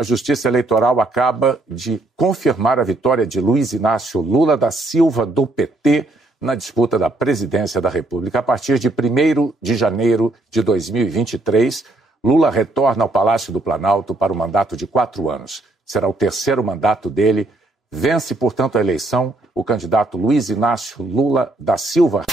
a Justiça Eleitoral acaba de confirmar a vitória de Luiz Inácio Lula da Silva, do PT, na disputa da presidência da República. A partir de 1 de janeiro de 2023, Lula retorna ao Palácio do Planalto para o mandato de quatro anos. Será o terceiro mandato dele. Vence, portanto, a eleição o candidato Luiz Inácio Lula da Silva.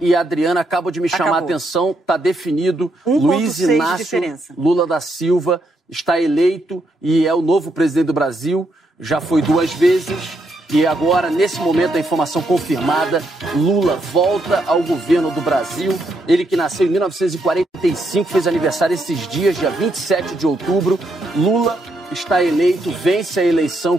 E a Adriana acaba de me chamar Acabou. a atenção, está definido. Um Luiz Inácio Lula da Silva está eleito e é o novo presidente do Brasil. Já foi duas vezes. E agora, nesse momento, a informação confirmada: Lula volta ao governo do Brasil. Ele que nasceu em 1945, fez aniversário esses dias, dia 27 de outubro. Lula está eleito, vence a eleição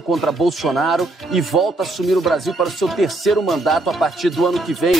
contra Bolsonaro e volta a assumir o Brasil para o seu terceiro mandato a partir do ano que vem.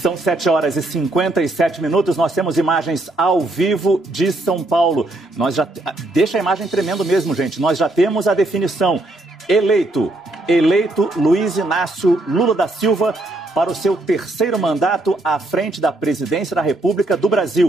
São 7 horas e 57 minutos. Nós temos imagens ao vivo de São Paulo. Nós já deixa a imagem tremendo mesmo, gente. Nós já temos a definição. Eleito, eleito Luiz Inácio Lula da Silva para o seu terceiro mandato à frente da presidência da República do Brasil.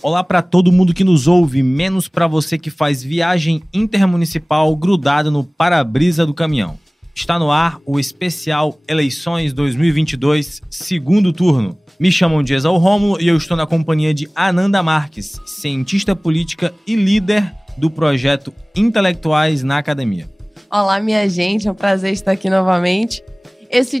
Olá para todo mundo que nos ouve, menos para você que faz viagem intermunicipal grudado no para-brisa do caminhão. Está no ar o especial Eleições 2022, segundo turno. Me chamam de Exal Rômulo e eu estou na companhia de Ananda Marques, cientista política e líder do projeto Intelectuais na Academia. Olá, minha gente, é um prazer estar aqui novamente. Esse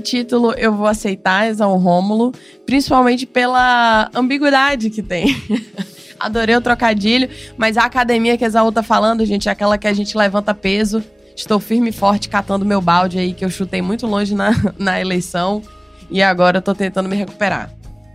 título eu vou aceitar, Exal Rômulo, principalmente pela ambiguidade que tem. Adorei o trocadilho, mas a academia que a Exaú tá falando, gente, é aquela que a gente levanta peso. Estou firme e forte catando meu balde aí, que eu chutei muito longe na, na eleição. E agora eu tô tentando me recuperar.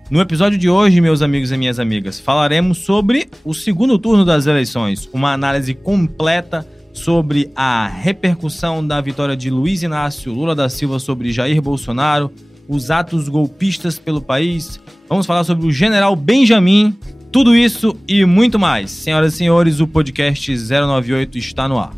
No episódio de hoje, meus amigos e minhas amigas, falaremos sobre o segundo turno das eleições, uma análise completa sobre a repercussão da vitória de Luiz Inácio Lula da Silva sobre Jair Bolsonaro, os atos golpistas pelo país. Vamos falar sobre o general Benjamin tudo isso e muito mais. Senhoras e senhores, o podcast 098 está no ar.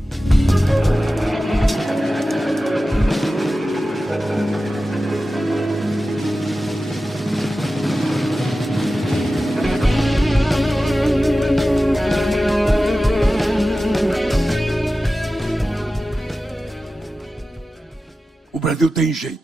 O Brasil tem jeito.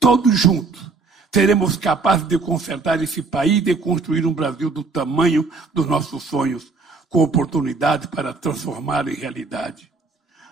Todos juntos seremos capazes de consertar esse país e de construir um Brasil do tamanho dos nossos sonhos, com oportunidade para transformar em realidade.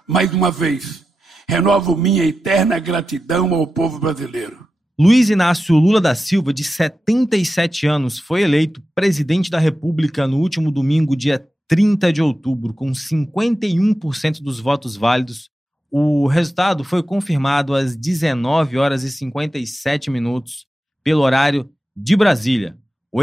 Mais uma vez, renovo minha eterna gratidão ao povo brasileiro. Luiz Inácio Lula da Silva, de 77 anos, foi eleito presidente da República no último domingo, dia 30 de outubro, com 51% dos votos válidos. O resultado foi confirmado às 19 horas e 57 minutos pelo horário de Brasília. O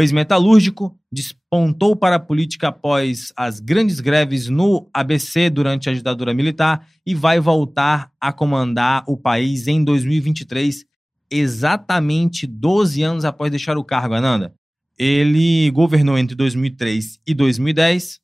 ex-metalúrgico despontou para a política após as grandes greves no ABC durante a ditadura militar e vai voltar a comandar o país em 2023, exatamente 12 anos após deixar o cargo, Ananda. Ele governou entre 2003 e 2010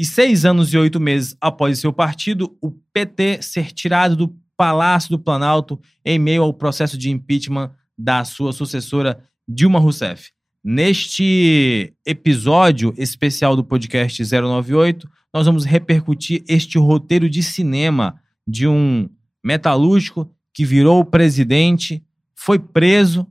e seis anos e oito meses após seu partido, o PT, ser tirado do Palácio do Planalto em meio ao processo de impeachment da sua sucessora Dilma Rousseff. Neste episódio especial do podcast 098, nós vamos repercutir este roteiro de cinema de um metalúrgico que virou presidente, foi preso,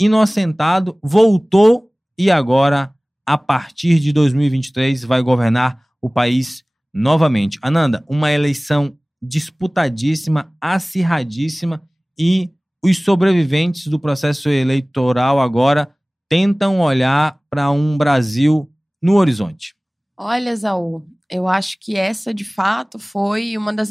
inocentado, voltou e agora, a partir de 2023, vai governar o país novamente. Ananda, uma eleição disputadíssima, acirradíssima e os sobreviventes do processo eleitoral agora tentam olhar para um Brasil no horizonte? Olha, Zaú, eu acho que essa de fato foi uma das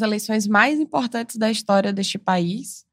eleições mais importantes da história deste país.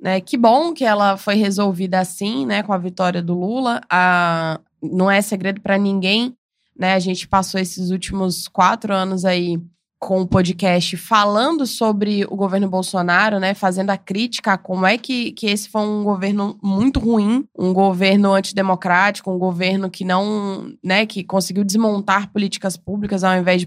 Né? Que bom que ela foi resolvida assim, né, com a vitória do Lula. A... Não é segredo para ninguém, né? A gente passou esses últimos quatro anos aí com o podcast falando sobre o governo Bolsonaro, né, fazendo a crítica a como é que, que esse foi um governo muito ruim, um governo antidemocrático, um governo que não, né, que conseguiu desmontar políticas públicas ao invés de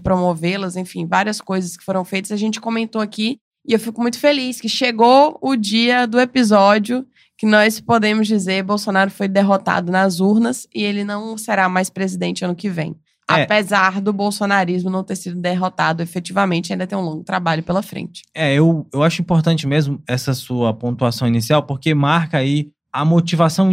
promovê-las, enfim, várias coisas que foram feitas, a gente comentou aqui, e eu fico muito feliz que chegou o dia do episódio que nós podemos dizer Bolsonaro foi derrotado nas urnas e ele não será mais presidente ano que vem. É. Apesar do bolsonarismo não ter sido derrotado efetivamente, ainda tem um longo trabalho pela frente. É, eu, eu acho importante mesmo essa sua pontuação inicial, porque marca aí a motivação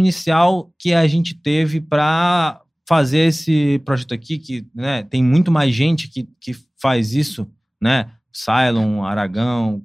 inicial que a gente teve para fazer esse projeto aqui, que né, tem muito mais gente que, que faz isso, né? Cylon, Aragão,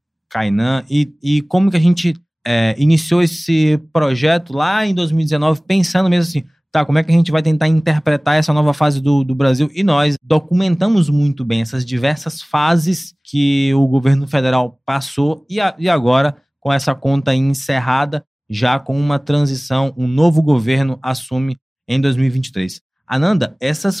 Kainan, e, e como que a gente é, iniciou esse projeto lá em 2019, pensando mesmo assim, tá, como é que a gente vai tentar interpretar essa nova fase do, do Brasil? E nós documentamos muito bem essas diversas fases que o governo federal passou e, a, e agora, com essa conta encerrada, já com uma transição, um novo governo assume em 2023. Ananda, essas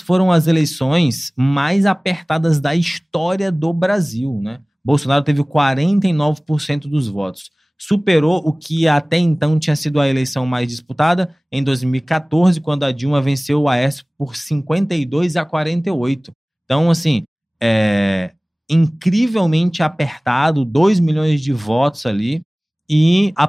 foram as eleições mais apertadas da história do Brasil, né? Bolsonaro teve 49% dos votos superou o que até então tinha sido a eleição mais disputada em 2014, quando a Dilma venceu o Aécio por 52 a 48. Então, assim, é incrivelmente apertado, 2 milhões de votos ali. E a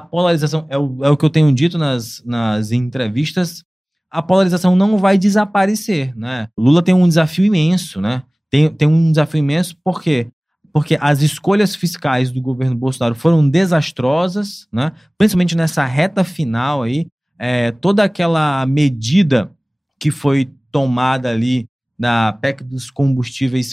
polarização, é o, é o que eu tenho dito nas, nas entrevistas, a polarização não vai desaparecer, né? Lula tem um desafio imenso, né? Tem, tem um desafio imenso porque porque as escolhas fiscais do governo Bolsonaro foram desastrosas, né? principalmente nessa reta final aí, é, toda aquela medida que foi tomada ali da PEC dos combustíveis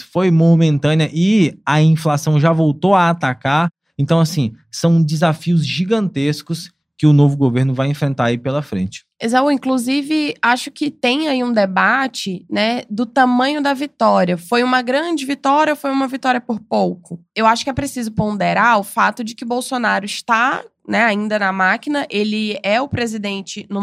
foi momentânea e a inflação já voltou a atacar. Então, assim, são desafios gigantescos que o novo governo vai enfrentar aí pela frente. Exaú, inclusive, acho que tem aí um debate, né, do tamanho da vitória. Foi uma grande vitória ou foi uma vitória por pouco? Eu acho que é preciso ponderar o fato de que Bolsonaro está, né, ainda na máquina, ele é o presidente no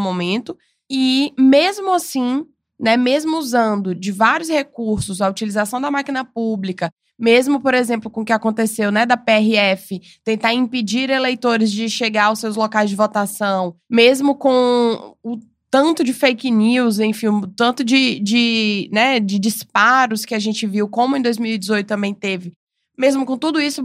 momento, e mesmo assim, né, mesmo usando de vários recursos, a utilização da máquina pública, mesmo, por exemplo, com o que aconteceu, né, da PRF, tentar impedir eleitores de chegar aos seus locais de votação, mesmo com o tanto de fake news, enfim, o tanto de, de, né, de disparos que a gente viu, como em 2018 também teve. Mesmo com tudo isso, o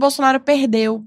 Bolsonaro perdeu.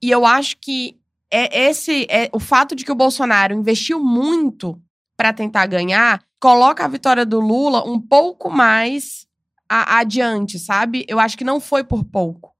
E eu acho que é esse é o fato de que o Bolsonaro investiu muito para tentar ganhar, coloca a vitória do Lula um pouco mais a, adiante, sabe? Eu acho que não foi por pouco.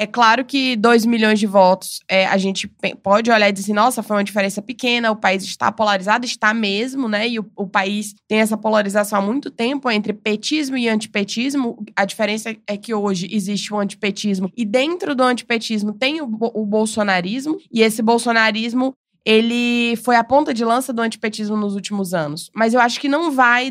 É claro que 2 milhões de votos, é, a gente pode olhar e dizer nossa, foi uma diferença pequena, o país está polarizado, está mesmo, né? E o, o país tem essa polarização há muito tempo entre petismo e antipetismo. A diferença é que hoje existe o antipetismo e dentro do antipetismo tem o, o bolsonarismo, e esse bolsonarismo ele foi a ponta de lança do antipetismo nos últimos anos. Mas eu acho que não vai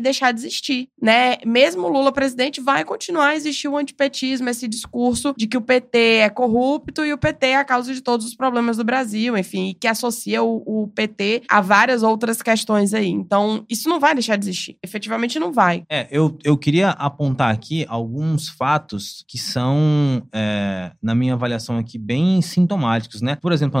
deixar de existir, né? Mesmo Lula presidente, vai continuar a existir o antipetismo, esse discurso de que o PT é corrupto e o PT é a causa de todos os problemas do Brasil, enfim, que associa o, o PT a várias outras questões aí. Então, isso não vai deixar de existir. Efetivamente não vai. É, eu, eu queria apontar aqui alguns fatos que são, é, na minha avaliação aqui, bem sintomáticos, né? Por exemplo,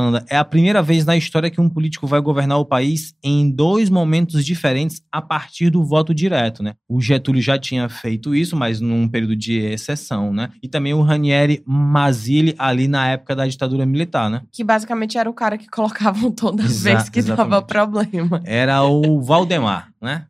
Ananda, é a primeira vez na história que um político vai governar o país em dois momentos diferentes a partir do voto direto, né? O Getúlio já tinha feito isso, mas num período de exceção, né? E também o Ranieri Mazzilli ali na época da ditadura militar, né? Que basicamente era o cara que colocavam toda Exa vez que exatamente. dava problema. Era o Valdemar, né?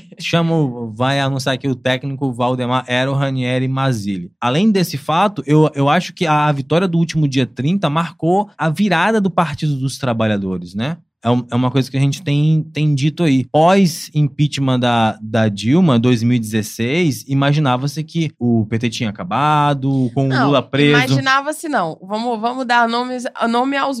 Chama, vai anunciar que o técnico Valdemar era o Ranieri Mazzilli. Além desse fato, eu, eu acho que a vitória do último dia 30 marcou a virada do Partido dos Trabalhadores, né? É, é uma coisa que a gente tem, tem dito aí. Pós-impeachment da, da Dilma, 2016, imaginava-se que o PT tinha acabado, com não, o Lula preso. Imaginava-se não. Vamos, vamos dar nomes, nome aos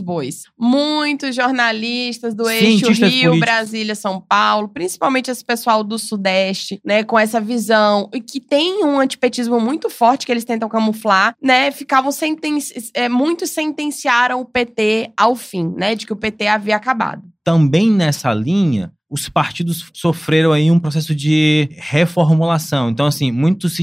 bois. Muitos jornalistas do eixo Rio, políticos. Brasília, São Paulo, principalmente esse pessoal do Sudeste, né, com essa visão, e que tem um antipetismo muito forte que eles tentam camuflar, né, ficavam sentenci é, muitos sentenciaram o PT ao fim, né, de que o PT havia acabado. Também nessa linha, os partidos sofreram aí um processo de reformulação. Então, assim, muito se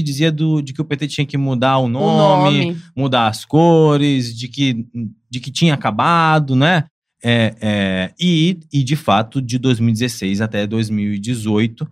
dizia do, de que o PT tinha que mudar o nome, o nome. mudar as cores, de que, de que tinha acabado, né? É, é, e, e, de fato, de 2016 até 2018, o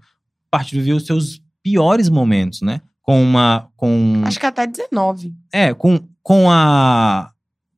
partido viu os seus piores momentos, né? Com uma. Com, Acho que até 19. É, com, com a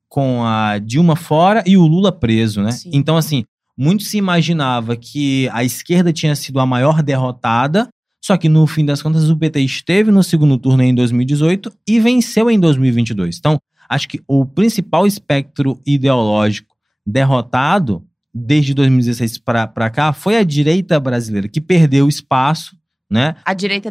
com a Dilma fora e o Lula preso, né? Sim. Então, assim, muito se imaginava que a esquerda tinha sido a maior derrotada, só que no fim das contas o PT esteve no segundo turno em 2018 e venceu em 2022. Então, acho que o principal espectro ideológico derrotado desde 2016 para cá foi a direita brasileira, que perdeu espaço né? A direita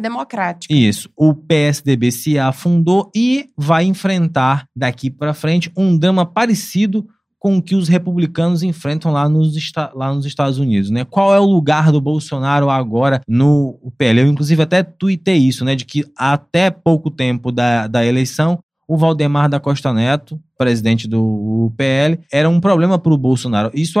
democrática. Isso. O PSDB se afundou e vai enfrentar daqui para frente um drama parecido com o que os republicanos enfrentam lá nos, lá nos Estados Unidos, né? Qual é o lugar do Bolsonaro agora no PL? Eu, inclusive, até tuitei isso, né? De que até pouco tempo da, da eleição, o Valdemar da Costa Neto, presidente do PL, era um problema para o Bolsonaro. Isso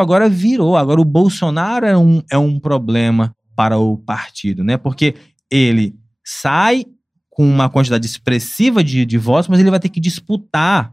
agora virou. Agora o Bolsonaro é um, é um problema para o partido, né? Porque ele sai com uma quantidade expressiva de, de votos, mas ele vai ter que disputar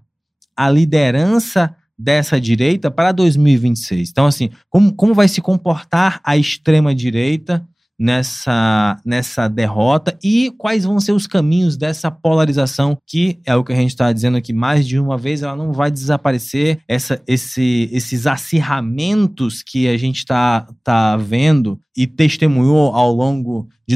a liderança dessa direita para 2026. Então, assim, como, como vai se comportar a extrema-direita nessa, nessa derrota e quais vão ser os caminhos dessa polarização que é o que a gente está dizendo aqui mais de uma vez, ela não vai desaparecer. Essa, esse, esses acirramentos que a gente está tá vendo e testemunhou ao longo de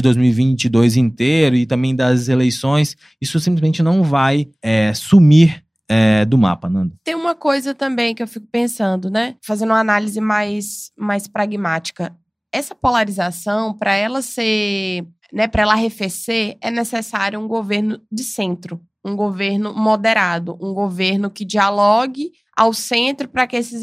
2022 inteiro e também das eleições, isso simplesmente não vai é, sumir é, do mapa, Nando. Tem uma coisa também que eu fico pensando, né? Fazendo uma análise mais, mais pragmática essa polarização, para ela ser, né, para ela arrefecer, é necessário um governo de centro, um governo moderado, um governo que dialogue ao centro para que esses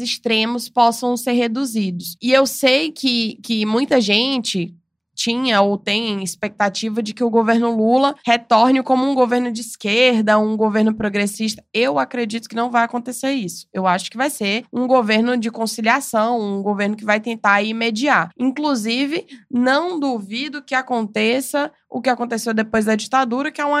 extremos possam ser reduzidos. E eu sei que, que muita gente tinha ou tem expectativa de que o governo Lula retorne como um governo de esquerda, um governo progressista. Eu acredito que não vai acontecer isso. Eu acho que vai ser um governo de conciliação, um governo que vai tentar aí mediar. Inclusive, não duvido que aconteça o que aconteceu depois da ditadura, que é uma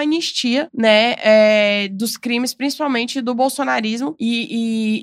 anistia, né, é, dos crimes, principalmente do bolsonarismo, e,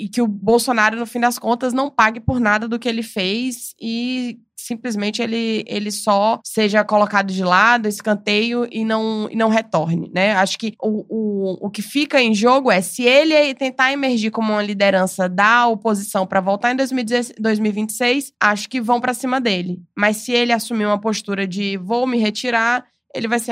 e, e que o Bolsonaro, no fim das contas, não pague por nada do que ele fez e simplesmente ele, ele só seja colocado de lado, escanteio e não, e não retorne, né? Acho que o, o, o que fica em jogo é se ele tentar emergir como uma liderança da oposição para voltar em 2026, acho que vão para cima dele. Mas se ele assumir uma postura de vou me retirar, ele vai ser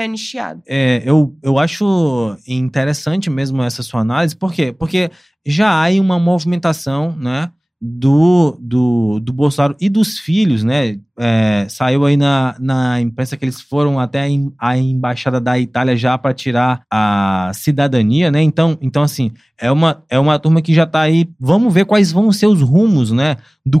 anistiado. É, eu, eu acho interessante mesmo essa sua análise, por quê? Porque já há uma movimentação, né? Do, do, do Bolsonaro e dos filhos, né? É, saiu aí na, na imprensa que eles foram até a embaixada da Itália já para tirar a cidadania, né? Então, então assim, é uma, é uma turma que já tá aí. Vamos ver quais vão ser os rumos, né? Do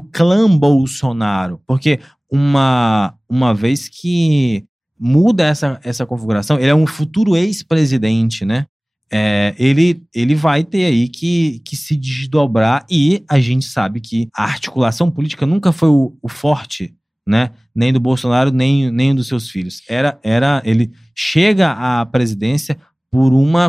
clã Bolsonaro. Porque uma, uma vez que muda essa, essa configuração, ele é um futuro ex-presidente, né? É, ele, ele vai ter aí que, que se desdobrar e a gente sabe que a articulação política nunca foi o, o forte, né? Nem do Bolsonaro, nem, nem dos seus filhos. Era, era ele chega à presidência por uma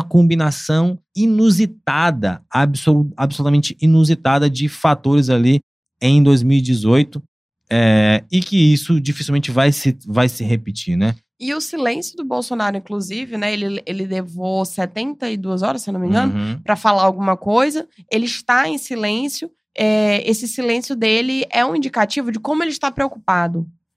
combinação inusitada, absolut, absolutamente inusitada de fatores ali em 2018 é, e que isso dificilmente vai se, vai se repetir, né? E o silêncio do Bolsonaro, inclusive, né? Ele, ele levou 72 horas, se eu não me engano, uhum. para falar alguma coisa. Ele está em silêncio. É, esse silêncio dele é um indicativo de como ele está preocupado.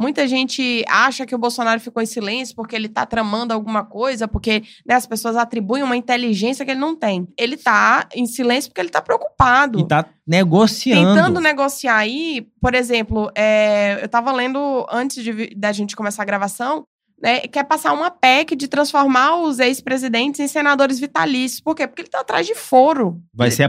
Muita gente acha que o Bolsonaro ficou em silêncio porque ele está tramando alguma coisa, porque né, as pessoas atribuem uma inteligência que ele não tem. Ele está em silêncio porque ele está preocupado. E está negociando. Tentando negociar aí, por exemplo, é, eu estava lendo antes de, da gente começar a gravação, né, quer passar uma PEC de transformar os ex-presidentes em senadores vitalícios. Por quê? Porque ele está atrás de foro. Vai ser a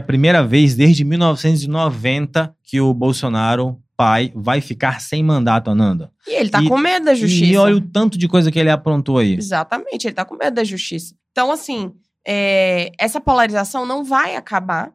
primeira vez desde 1990 que o Bolsonaro, pai, vai ficar sem mandato, Ananda. E ele tá e, com medo da justiça. E olha o tanto de coisa que ele aprontou aí. Exatamente, ele tá com medo da justiça. Então, assim, é, essa polarização não vai acabar.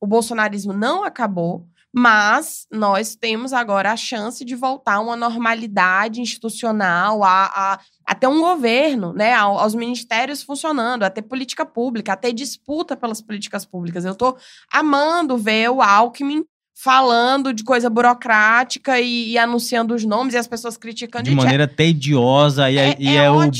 O bolsonarismo não acabou. Mas nós temos agora a chance de voltar a uma normalidade institucional, a, a, a ter um governo, né, aos ministérios funcionando, a ter política pública, a ter disputa pelas políticas públicas. Eu estou amando ver o Alckmin falando de coisa burocrática e, e, anunciando os nomes e as pessoas criticando. De maneira tediosa. E é, e é, é o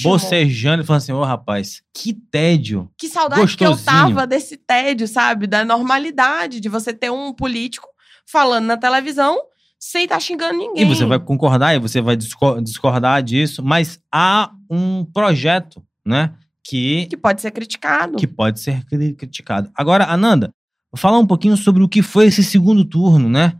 bocejando e falando assim: ô oh, rapaz, que tédio. Que saudade gostosinho. que eu tava desse tédio, sabe? Da normalidade de você ter um político falando na televisão sem estar tá xingando ninguém. E você vai concordar e você vai discordar disso, mas há um projeto, né? Que, que pode ser criticado. Que pode ser criticado. Agora, Ananda, vou falar um pouquinho sobre o que foi esse segundo turno, né?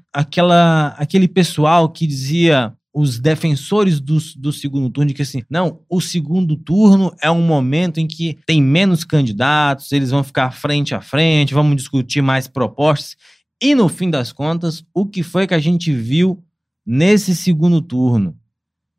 Aquela, aquele pessoal que dizia os defensores do, do segundo turno de que assim, não, o segundo turno é um momento em que tem menos candidatos, eles vão ficar frente a frente, vamos discutir mais propostas. E no fim das contas, o que foi que a gente viu nesse segundo turno?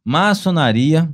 Maçonaria,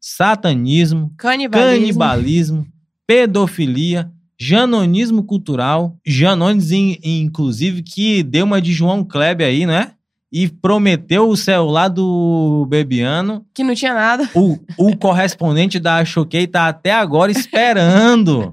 satanismo, canibalismo, canibalismo pedofilia, janonismo cultural, Janones, inclusive, que deu uma de João Kleber aí, né? e prometeu o celular do Bebiano. Que não tinha nada. O, o correspondente da Choquei tá até agora esperando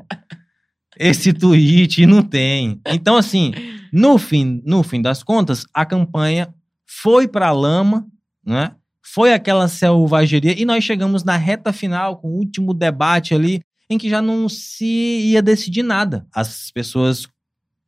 esse tweet e não tem. Então, assim, no fim, no fim das contas, a campanha foi pra lama, né? Foi aquela selvageria e nós chegamos na reta final com o último debate ali em que já não se ia decidir nada. As pessoas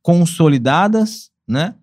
consolidadas, né?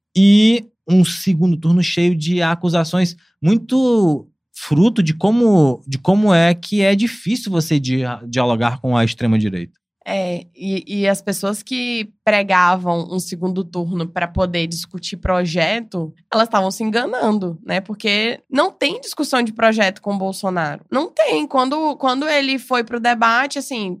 E um segundo turno cheio de acusações muito fruto de como, de como é que é difícil você dialogar com a extrema direita. É, e, e, as pessoas que pregavam um segundo turno para poder discutir projeto, elas estavam se enganando, né? Porque não tem discussão de projeto com o Bolsonaro. Não tem. Quando, quando ele foi pro debate, assim,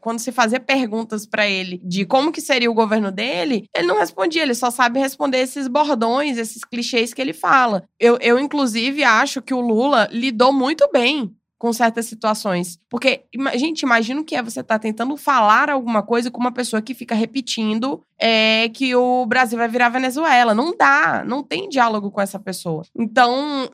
quando se fazia perguntas para ele de como que seria o governo dele, ele não respondia, ele só sabe responder esses bordões, esses clichês que ele fala. Eu, eu inclusive, acho que o Lula lidou muito bem com certas situações. Porque, gente, imagina o que é você estar tá tentando falar alguma coisa com uma pessoa que fica repetindo é, que o Brasil vai virar Venezuela. Não dá, não tem diálogo com essa pessoa. Então,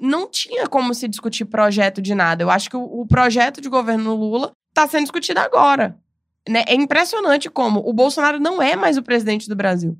não tinha como se discutir projeto de nada. Eu acho que o, o projeto de governo Lula está sendo discutido agora. Né? É impressionante como o Bolsonaro não é mais o presidente do Brasil.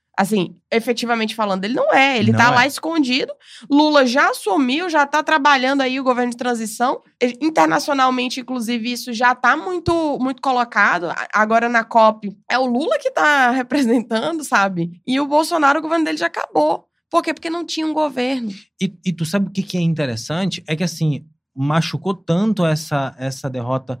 Assim, efetivamente falando, ele não é. Ele não tá é. lá escondido. Lula já assumiu, já tá trabalhando aí o governo de transição. Internacionalmente, inclusive, isso já tá muito, muito colocado. Agora na COP, é o Lula que tá representando, sabe? E o Bolsonaro, o governo dele já acabou. Por quê? Porque não tinha um governo. E, e tu sabe o que, que é interessante? É que, assim, machucou tanto essa, essa derrota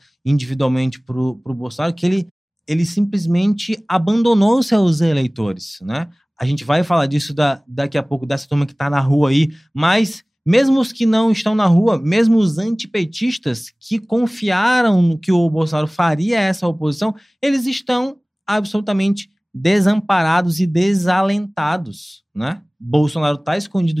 individualmente pro, pro Bolsonaro que ele ele simplesmente abandonou seus eleitores, né? A gente vai falar disso da, daqui a pouco, dessa turma que está na rua aí, mas mesmo os que não estão na rua, mesmo os antipetistas que confiaram que o Bolsonaro faria essa oposição, eles estão absolutamente desamparados e desalentados, né? Bolsonaro está escondido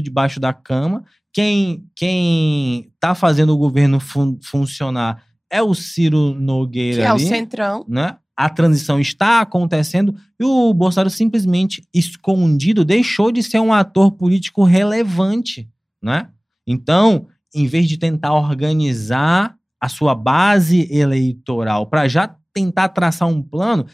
debaixo da cama. Quem quem está fazendo o governo fun funcionar é o Ciro Nogueira que ali, é o centrão, né? A transição está acontecendo e o Bolsonaro simplesmente escondido deixou de ser um ator político relevante, né? Então, em vez de tentar organizar a sua base eleitoral para já tentar traçar um plano,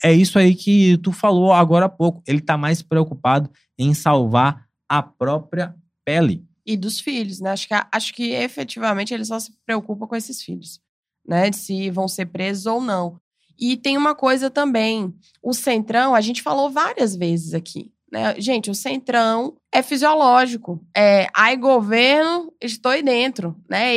é isso aí que tu falou agora há pouco. Ele está mais preocupado em salvar a própria pele. E dos filhos, né? Acho que, acho que efetivamente ele só se preocupa com esses filhos, né? De se vão ser presos ou não. E tem uma coisa também, o centrão, a gente falou várias vezes aqui. Né? Gente, o centrão é fisiológico. É, ai governo, estou dentro. Né?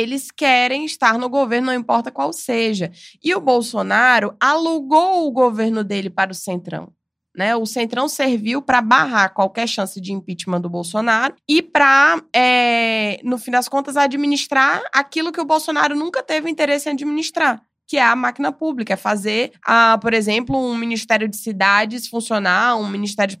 Eles querem estar no governo, não importa qual seja. E o Bolsonaro alugou o governo dele para o centrão. Né? O Centrão serviu para barrar qualquer chance de impeachment do Bolsonaro e para, é, no fim das contas, administrar aquilo que o Bolsonaro nunca teve interesse em administrar, que é a máquina pública, é fazer, a, por exemplo, um Ministério de Cidades funcionar, um Ministério de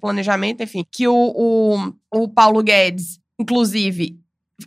Planejamento, enfim, que o, o, o Paulo Guedes, inclusive,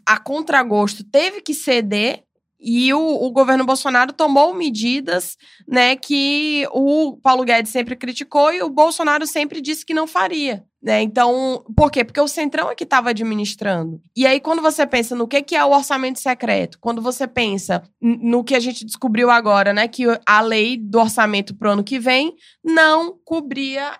a contragosto, teve que ceder e o, o, governo Bolsonaro tomou medidas né, que o Paulo Guedes sempre criticou e o Bolsonaro sempre disse que não faria. Né? Então, por quê? Porque o Centrão é que estava administrando. E aí, quando você pensa no que, que é o orçamento secreto, quando você pensa no que a gente descobriu agora, né? Que a lei do orçamento pro ano que vem não cobria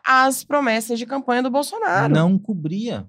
as promessas de campanha do Bolsonaro. Não cobria.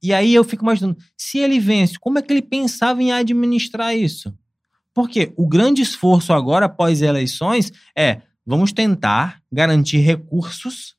E aí eu fico imaginando, se ele vence, como é que ele pensava em administrar isso? Porque o grande esforço agora, após eleições, é vamos tentar garantir recursos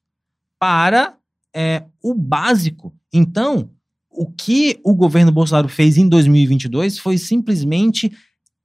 para é, o básico. Então, O que o governo Bolsonaro fez em 2022 foi simplesmente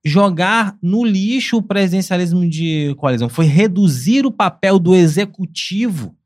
jogar no lixo o presidencialismo de coalizão, foi reduzir o papel do executivo,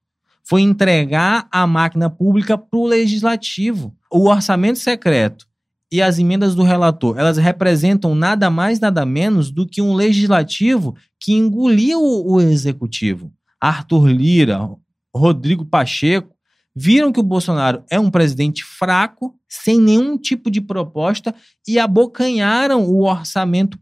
foi entregar a máquina pública para o legislativo. O orçamento secreto e as emendas do relator, elas representam nada mais, nada menos do que um legislativo que engoliu o executivo. Arthur Lira, Rodrigo Pacheco, viram que o Bolsonaro é um presidente fraco, sem nenhum tipo de proposta e abocanharam o orçamento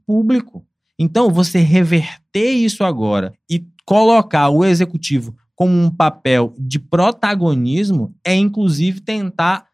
público. Então, você reverter isso agora e colocar o executivo como um papel de protagonismo é, inclusive, tentar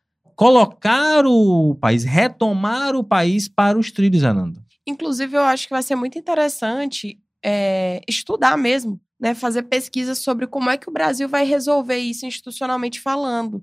colocar o país, retomar o país para os trilhos, Ananda. Inclusive, eu acho que vai ser muito interessante é, estudar mesmo né, fazer pesquisas sobre como é que o Brasil vai resolver isso institucionalmente falando.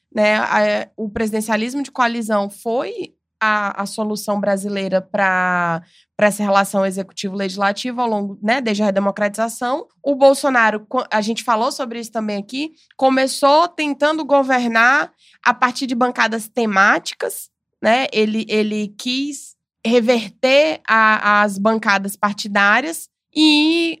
Né? A, o presidencialismo de coalizão foi a, a solução brasileira para essa relação executivo-legislativa ao longo, né, desde a redemocratização. O Bolsonaro, a gente falou sobre isso também aqui, começou tentando governar a partir de bancadas temáticas, né? Ele, ele quis reverter a, as bancadas partidárias e,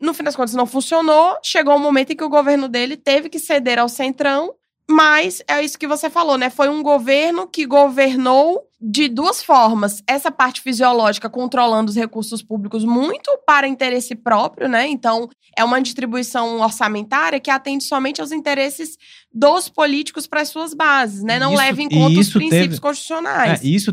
no fim das contas, não funcionou. Chegou um momento em que o governo dele teve que ceder ao Centrão. Mas é isso que você falou, né? Foi um governo que governou de duas formas. Essa parte fisiológica controlando os recursos públicos muito para interesse próprio, né? Então, é uma distribuição orçamentária que atende somente aos interesses dos políticos para as suas bases, né? Não isso, leva em conta os princípios teve, constitucionais. É, isso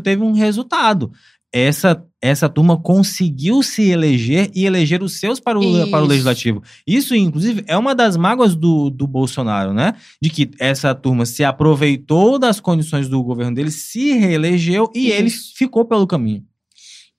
teve um resultado essa, essa turma conseguiu se eleger e eleger os seus para o, para o legislativo. Isso, inclusive, é uma das mágoas do, do Bolsonaro, né? De que essa turma se aproveitou das condições do governo dele, se reelegeu e Isso. ele ficou pelo caminho.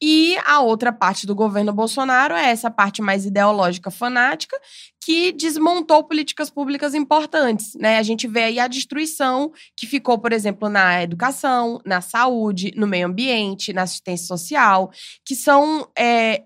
E a outra parte do governo Bolsonaro é essa parte mais ideológica fanática, que desmontou políticas públicas importantes. Né? A gente vê aí a destruição que ficou, por exemplo, na educação, na saúde, no meio ambiente, na assistência social, que são é,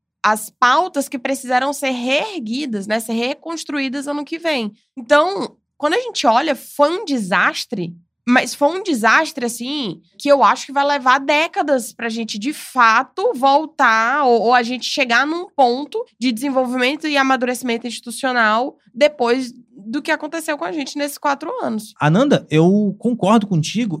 as pautas que precisaram ser reerguidas, né? ser reconstruídas ano que vem. Então, quando a gente olha, foi um desastre mas foi um desastre, assim, que eu acho que vai levar décadas pra gente, de fato, voltar ou, ou, a gente chegar num ponto de desenvolvimento e amadurecimento institucional depois do que aconteceu com a gente nesses quatro anos. Ananda, eu concordo contigo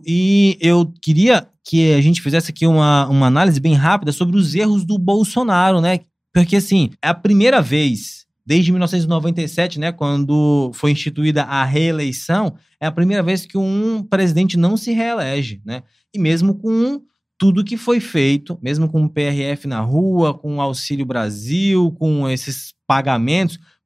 e eu queria que a gente fizesse aqui uma, uma análise bem rápida sobre os erros do Bolsonaro, né? Porque, assim, é a primeira vez desde 1997, né, quando foi instituída a reeleição, é a primeira vez que um presidente não se reelege, né? E mesmo com tudo que foi feito, mesmo com o PRF na rua, com o Auxílio Brasil, com esses pagamentos,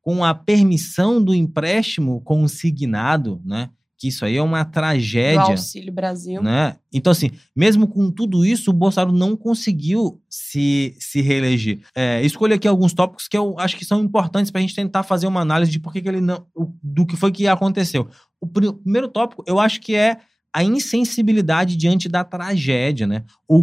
com a permissão do empréstimo consignado, né? Que isso aí é uma tragédia. Do Auxílio Brasil. Né? Então, assim, mesmo com tudo isso, o Bolsonaro não conseguiu se, se reeleger. É, escolho aqui alguns tópicos que eu acho que são importantes para a gente tentar fazer uma análise de por que, que ele não. do que foi que aconteceu. O primeiro tópico, eu acho que é a insensibilidade diante da tragédia, né? O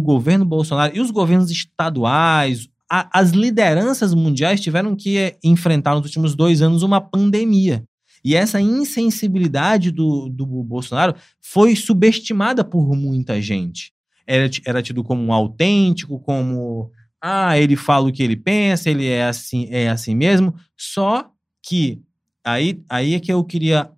governo Bolsonaro e os governos estaduais, as lideranças mundiais tiveram que enfrentar nos últimos dois anos uma pandemia. E essa insensibilidade do, do Bolsonaro foi subestimada por muita gente. Era, era tido como um autêntico, como ah, ele fala o que ele pensa, ele é assim, é assim mesmo. Só que aí, aí é que eu queria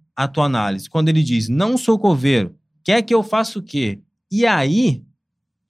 a tua análise. Quando ele diz, não sou coveiro, quer que eu faça o quê? E aí,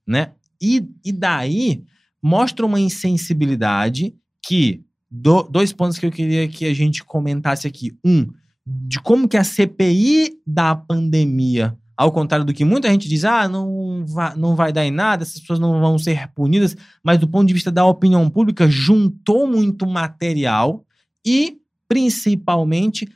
né? E, e daí mostra uma insensibilidade que do, dois pontos que eu queria que a gente comentasse aqui. Um, de como que a CPI da pandemia, ao contrário do que muita gente diz, ah, não vai, não vai dar em nada, essas pessoas não vão ser punidas, mas do ponto de vista da opinião pública, juntou muito material e, principalmente,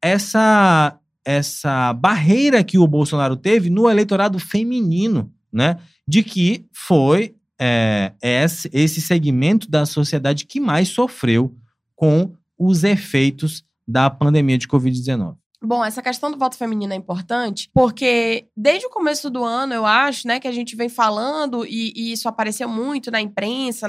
essa, essa barreira que o Bolsonaro teve no eleitorado feminino, né? De que foi é, esse, esse segmento da sociedade que mais sofreu com os efeitos da pandemia de Covid-19. Bom, essa questão do voto feminino é importante porque desde o começo do ano, eu acho, né, que a gente vem falando e, e isso apareceu muito na imprensa,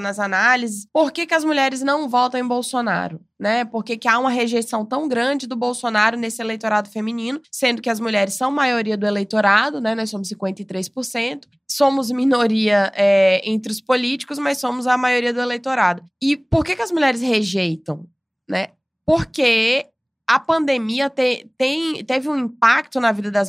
nas análises, por que, que as mulheres não votam em Bolsonaro? Né? Por que, que há uma rejeição tão grande do Bolsonaro nesse eleitorado feminino, sendo que as mulheres são maioria do eleitorado, né? Nós somos 53%. Somos minoria é, entre os políticos, mas somos a maioria do eleitorado. E por que, que as mulheres rejeitam? Né? Porque a pandemia te, tem, teve um impacto na vida das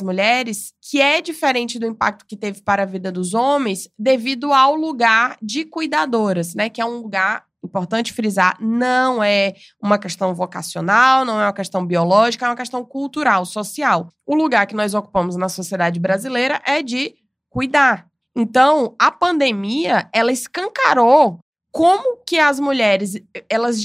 mulheres que é diferente do impacto que teve para a vida dos homens, devido ao lugar de cuidadoras, né? Que é um lugar importante frisar, não é uma questão vocacional, não é uma questão biológica, é uma questão cultural, social. O lugar que nós ocupamos na sociedade brasileira é de cuidar. Então, a pandemia, ela escancarou como que as mulheres, elas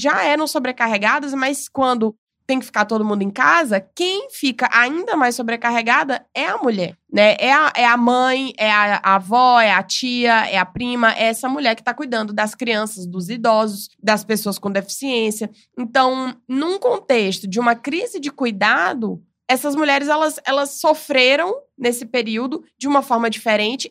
já eram sobrecarregadas, mas quando tem que ficar todo mundo em casa, quem fica ainda mais sobrecarregada é a mulher, né? É a, é a mãe, é a, a avó, é a tia, é a prima, é essa mulher que está cuidando das crianças, dos idosos, das pessoas com deficiência. Então, num contexto de uma crise de cuidado, essas mulheres elas, elas sofreram nesse período de uma forma diferente.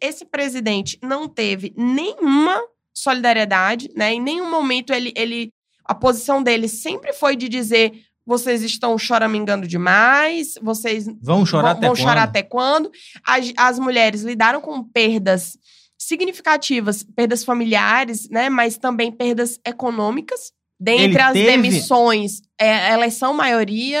Esse presidente não teve nenhuma solidariedade, né? Em nenhum momento ele, ele a posição dele sempre foi de dizer vocês estão choramingando demais, vocês vão chorar, vão, até, vão quando? chorar até quando? As, as mulheres lidaram com perdas significativas, perdas familiares, né? Mas também perdas econômicas. Dentre Ele as teve- demissões, é, elas são maioria.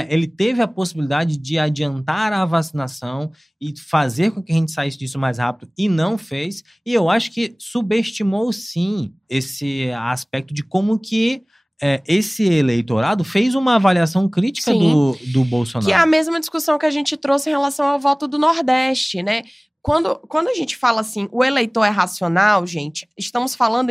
É, ele teve a possibilidade de adiantar a vacinação e fazer com que a gente saísse disso mais rápido e não fez. E eu acho que subestimou sim esse aspecto de como que é, esse eleitorado fez uma avaliação crítica Sim. do, do Bolsonaro. Que é a mesma discussão que a gente trouxe em relação ao voto do Nordeste, né? Quando, quando a gente fala assim, o eleitor é racional, gente, estamos falando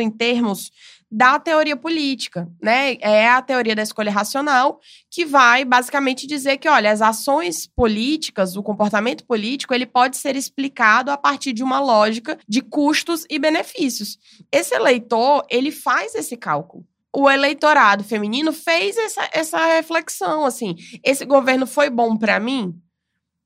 em termos da teoria política, né? É a teoria da escolha racional que vai basicamente dizer que, olha, as ações políticas, o comportamento político, ele pode ser explicado a partir de uma lógica de custos e benefícios. Esse eleitor, ele faz esse cálculo o eleitorado feminino fez essa, essa reflexão, assim, esse governo foi bom para mim?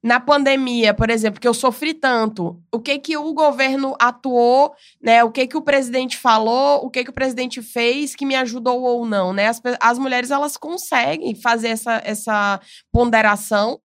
Na pandemia, por exemplo, que eu sofri tanto, o que que o governo atuou, né? O que que o presidente falou, o que que o presidente fez que me ajudou ou não, né? As, as mulheres, elas conseguem fazer essa, essa ponderação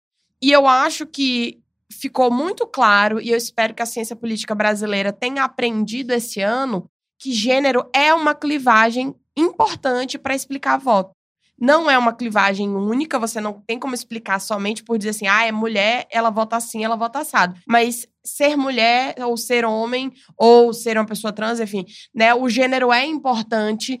e eu acho que ficou muito claro, e eu espero que a ciência política brasileira tenha aprendido esse ano, que gênero é uma clivagem importante para explicar voto. Não é uma clivagem única, você não tem como explicar somente por dizer assim, ah, é mulher, ela vota assim, ela vota assado. Mas ser mulher, ou ser homem, ou ser uma pessoa trans, enfim, né? O gênero é importante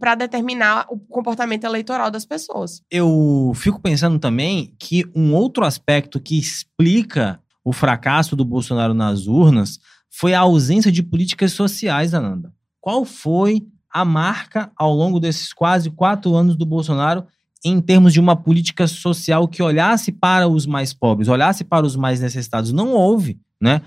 para determinar o comportamento eleitoral das pessoas. eu fico pensando também que um outro aspecto que explica o fracasso do Bolsonaro nas urnas foi a ausência de políticas sociais, Ananda. Qual foi a marca ao longo desses quase quatro anos do Bolsonaro em termos de uma política social que olhasse para os mais pobres, olhasse para os mais necessitados? Não houve, né?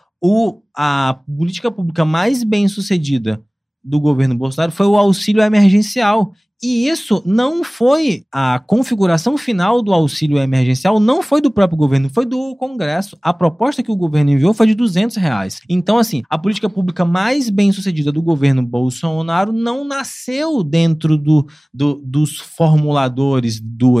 O, a política pública mais bem sucedida do governo Bolsonaro foi o auxílio emergencial. E isso não foi a configuração final do auxílio emergencial, não foi do próprio governo, foi do Congresso. A proposta que o governo enviou foi de 200 reais. Então, assim, a política pública mais bem sucedida do governo Bolsonaro não nasceu dentro do, do- dos formuladores do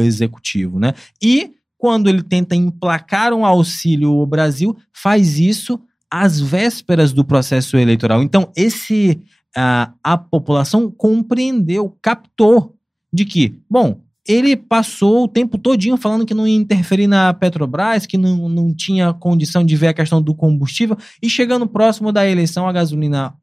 executivo, né? E quando ele tenta emplacar um auxílio ao Brasil, faz isso às vésperas do processo eleitoral. Então, esse a, a população compreendeu, captou de que, bom, ele passou o tempo todinho falando que não ia interferir na Petrobras, que não, não tinha condição de ver a questão do combustível, e chegando próximo da eleição a gasolina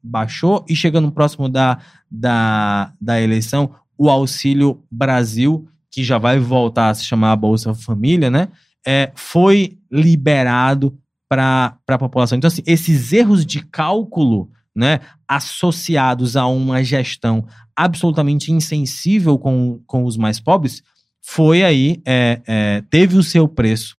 baixou, e chegando próximo da, da, da eleição o Auxílio Brasil, que já vai voltar a se chamar Bolsa Família, né? É, foi liberado para a população. Então, assim, esses erros de cálculo né, associados a uma gestão absolutamente insensível com, com os mais pobres, foi aí, é, é, teve o seu preço.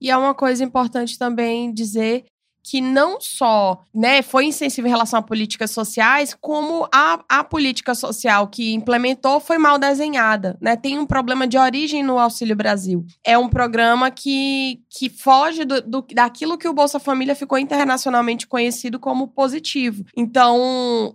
E é uma coisa importante também dizer que não só né, foi insensível em relação a políticas sociais, como a, a política social que implementou foi mal desenhada. Né? Tem um problema de origem no Auxílio Brasil. É um programa que, que foge do, do, daquilo que o Bolsa Família ficou internacionalmente conhecido como positivo. Então,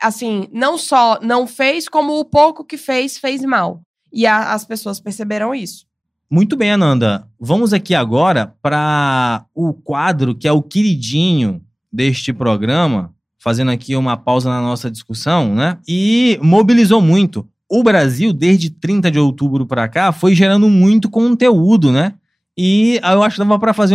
assim, não só não fez, como o pouco que fez, fez mal. E a, as pessoas perceberam isso. Muito bem, Ananda. Vamos aqui agora para o quadro que é o queridinho deste programa, fazendo aqui uma pausa na nossa discussão, né? E mobilizou muito. O Brasil, desde 30 de outubro para cá, foi gerando muito conteúdo, né? E eu acho que dava para fazer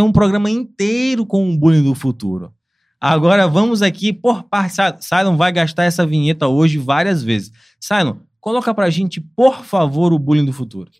um programa inteiro com o bullying do futuro. Agora vamos aqui por parte. Silon vai gastar essa vinheta hoje várias vezes. Silon, coloca pra gente, por favor, o bullying do futuro.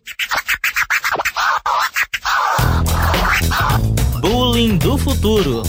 Bullying do futuro.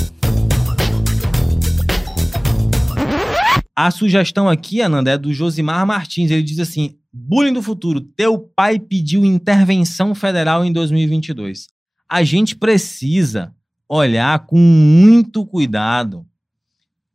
A sugestão aqui, Ananda, é do Josimar Martins. Ele diz assim: Bullying do futuro. Teu pai pediu intervenção federal em 2022. A gente precisa olhar com muito cuidado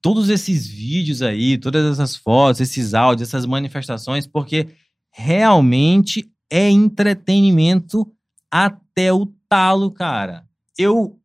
todos esses vídeos aí, todas essas fotos, esses áudios, essas manifestações, porque realmente é entretenimento até o talo, cara. Eu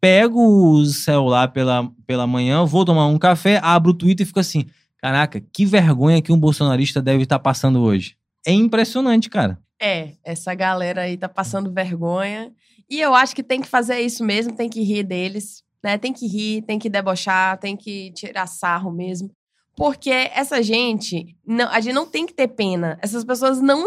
pego o celular pela, pela manhã, vou tomar um café, abro o Twitter e fico assim: caraca, que vergonha que um bolsonarista deve estar tá passando hoje. É impressionante, cara. É, essa galera aí tá passando vergonha. E eu acho que tem que fazer isso mesmo, tem que rir deles, né? Tem que rir, tem que debochar, tem que tirar sarro mesmo. Porque essa gente, não, a gente não tem que ter pena. Essas pessoas não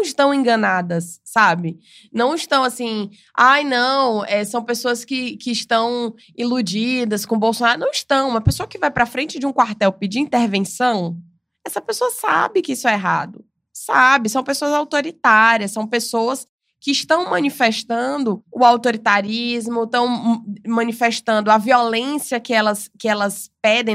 estão enganadas, sabe? Não estão assim, ai, não, é, são pessoas que, que estão iludidas com o Bolsonaro. Não estão. Uma pessoa que vai pra frente de um quartel pedir intervenção, essa pessoa sabe que isso é errado. Sabe? São pessoas autoritárias, são pessoas que estão manifestando o autoritarismo, estão manifestando a violência que elas, que elas pedem,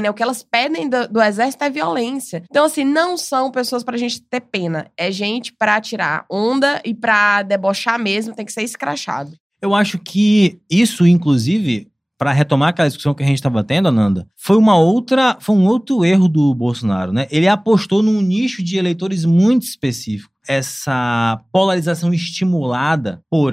né? O que elas pedem do, do exército é violência. Então, assim, não são pessoas pra gente ter pena. É gente pra tirar onda e pra debochar mesmo, tem que ser escrachado. Eu acho que isso, inclusive, para retomar aquela discussão que a gente estava tendo, Ananda, foi uma outra, foi um outro erro do Bolsonaro, né? Ele apostou num nicho de eleitores muito específico essa polarização estimulada por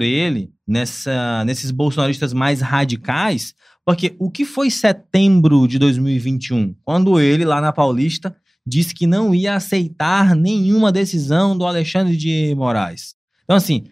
ele nessa, nesses bolsonaristas mais radicais, porque o que foi setembro de 2021, quando ele lá na Paulista disse que não ia aceitar nenhuma decisão do Alexandre de Moraes. Então assim,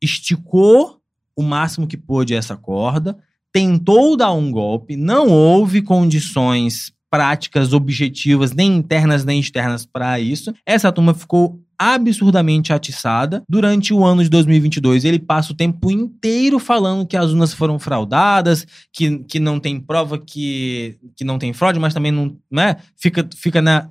esticou o máximo que pôde essa corda, tentou dar um golpe, não houve condições práticas objetivas, nem internas nem externas para isso. Essa turma ficou absurdamente atiçada. Durante o ano de 2022, ele passa o tempo inteiro falando que as urnas foram fraudadas, que, que não tem prova que, que não tem fraude, mas também não. Né, fica fica na,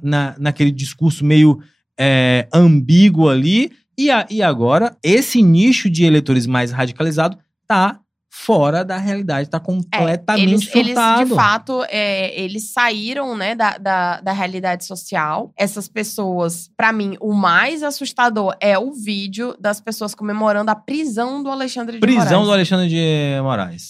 na, naquele discurso meio é, ambíguo ali. E, a, e agora, esse nicho de eleitores mais radicalizado tá fora da realidade, está completamente é, eles. Eles, de fato, é, eles saíram, né, da, da, da, realidade social. Essas pessoas, para mim, o mais assustador é o vídeo das pessoas comemorando a prisão do Alexandre de prisão Moraes. Prisão do Alexandre de Moraes.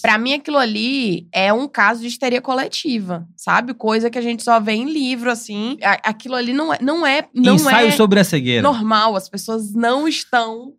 Para mim, aquilo ali é um caso de histeria coletiva, sabe? Coisa que a gente só vê em livro, assim. Aquilo ali não é... Não é não Ensaio é sobre a cegueira. Normal, as pessoas não estão,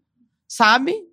sabe?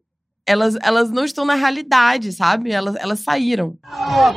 Elas, elas não estão na realidade, sabe? Elas, elas saíram. Nós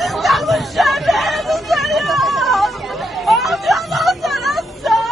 estamos gemendo, Senhor! Ouve a nossa oração!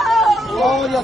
Ouve,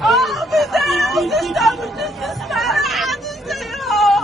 Deus! Estamos desesperados, Senhor!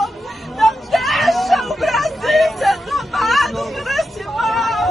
Não deixa o Brasil ser tomado por este mal!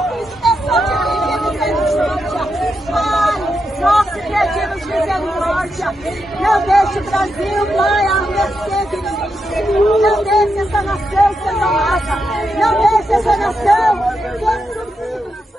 Criativo de misericórdia! Não deixe o Brasil, Pai, a mercê não deixe essa nação ser tomada. Não deixe essa nação.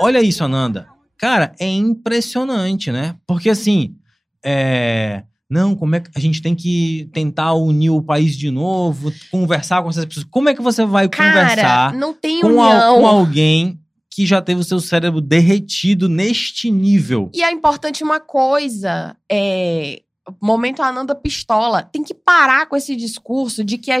Olha isso, Ananda. Cara, é impressionante, né? Porque assim, é... Não, como é que a gente tem que tentar unir o país de novo, conversar com essas pessoas? Como é que você vai Cara, conversar não tem com, a, com alguém que já teve o seu cérebro derretido neste nível? E é importante uma coisa, é, momento Ananda pistola. Tem que parar com esse discurso de que a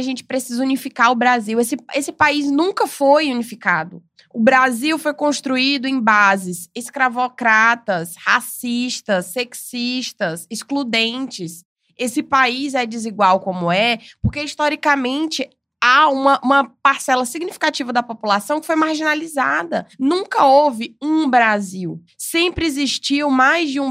gente precisa unificar o Brasil. Esse, esse país nunca foi unificado. O Brasil foi construído em bases escravocratas, racistas, sexistas, excludentes. Esse país é desigual como é, porque historicamente há uma, uma parcela significativa da população que foi marginalizada. Nunca houve um Brasil. Sempre existiu mais de um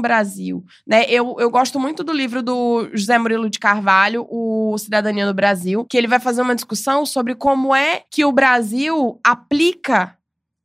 Brasil. Né? Eu, eu gosto muito do livro do José Murilo de Carvalho, O Cidadania no Brasil, que ele vai fazer uma discussão sobre como é que o Brasil aplica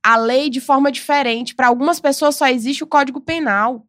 a lei de forma diferente. Para algumas pessoas só existe o Código Penal.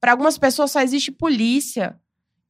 Para algumas pessoas só existe polícia.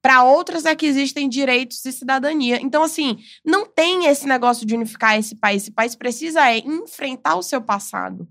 Para outras é que existem direitos e cidadania. Então, assim, não tem esse negócio de unificar esse país. Esse país precisa é, enfrentar o seu passado.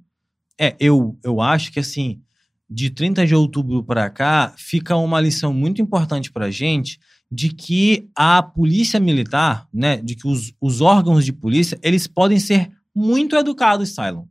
É, eu, eu acho que, assim, de 30 de outubro para cá, fica uma lição muito importante para gente de que a polícia militar, né, de que os, os órgãos de polícia, eles podem ser muito educados, Cylon,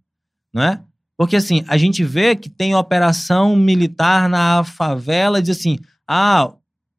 não é? Porque, assim, a gente vê que tem operação militar na favela, diz assim, ah,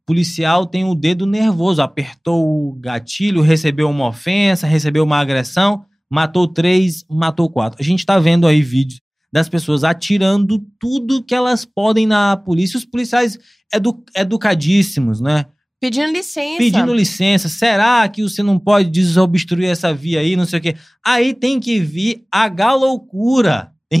policial tem o dedo nervoso, apertou o gatilho, recebeu uma ofensa, recebeu uma agressão, matou três, matou quatro. A gente está vendo aí vídeos das pessoas atirando tudo que elas podem na polícia. Os policiais edu educadíssimos, né? Pedindo licença. Pedindo licença. Será que você não pode desobstruir essa via aí, não sei o quê? Aí tem que vir a galoucura. Tem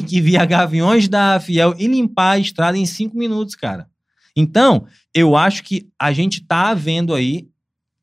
que vir a Gaviões da Fiel e limpar a estrada em cinco minutos, cara. Então, eu acho que a gente está vendo aí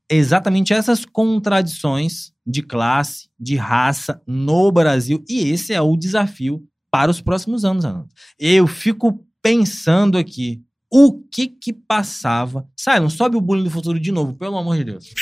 exatamente essas contradições de classe, de raça no Brasil, e esse é o desafio para os próximos anos, Ana. Eu fico pensando aqui, o que que passava... Sai, não sobe o bullying do futuro de novo, pelo amor de Deus.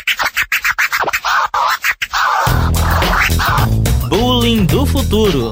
Bullying do futuro.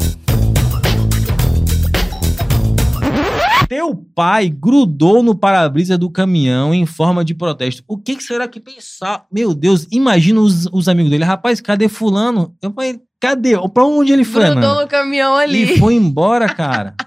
Teu pai grudou no para-brisa do caminhão em forma de protesto. O que, que será que pensar? Meu Deus, imagina os, os amigos dele. Rapaz, cadê fulano? Eu falei, cadê? Pra onde ele foi, Grudou no caminhão ali. E foi embora, cara.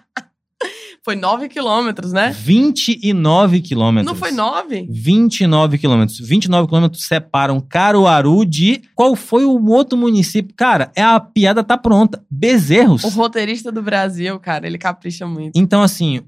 Foi 9 quilômetros, né? 29 quilômetros. Não foi 9? 29 quilômetros. 29 quilômetros separam Caruaru de. Qual foi o outro município? Cara, é a piada tá pronta. Bezerros. O roteirista do Brasil, cara, ele capricha muito. Então, assim,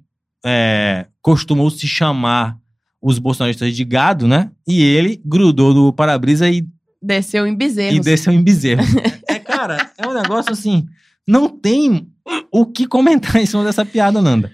é, costumou se chamar os bolsonaristas de gado, né? E ele grudou no para-brisa e. Desceu em bezerros. E desceu em bezerros. é, cara, é um negócio assim. Não tem o que comentar em cima dessa piada, Nanda.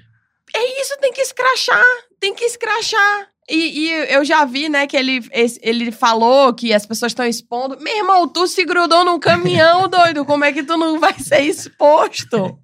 É isso, tem que escrachar. Tem que escrachar. E, e, eu já vi, né, que ele, ele falou que as pessoas estão expondo. Meu irmão, tu se grudou num caminhão, doido. Como é que tu não vai ser exposto?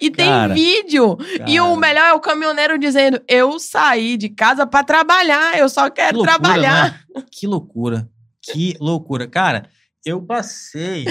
E tem cara, vídeo. Cara. E o melhor é o caminhoneiro dizendo: Eu saí de casa para trabalhar, eu só quero que loucura, trabalhar. Né? Que loucura. Que loucura. Cara, eu passei.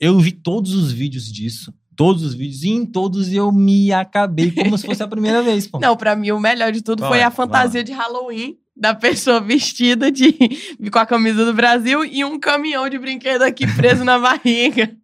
Eu vi todos os vídeos disso todos os vídeos e em todos eu me acabei como se fosse a primeira vez, pô. Não, pra mim o melhor de tudo foi a fantasia de Halloween da pessoa vestida de com a camisa do Brasil e um caminhão de brinquedo aqui preso na barriga.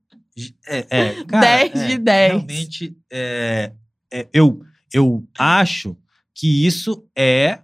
É, é, cara, 10 é, de 10. Realmente, é, é, eu, eu acho que isso é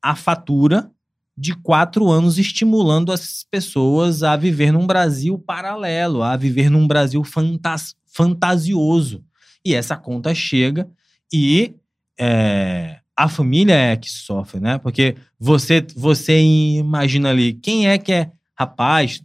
a fatura de quatro anos estimulando as pessoas a viver num Brasil paralelo, a viver num Brasil fantas fantasioso. E essa conta chega e é, a família é que sofre, né? Porque você, você imagina ali, quem é que é rapaz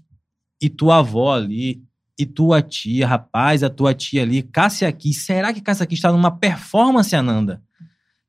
e tua avó ali, e tua tia, rapaz, a tua tia ali, Cássia aqui. Será que Cássia aqui está numa performance, Ananda?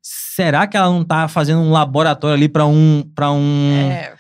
Será que ela não está fazendo um laboratório ali para um, pra um é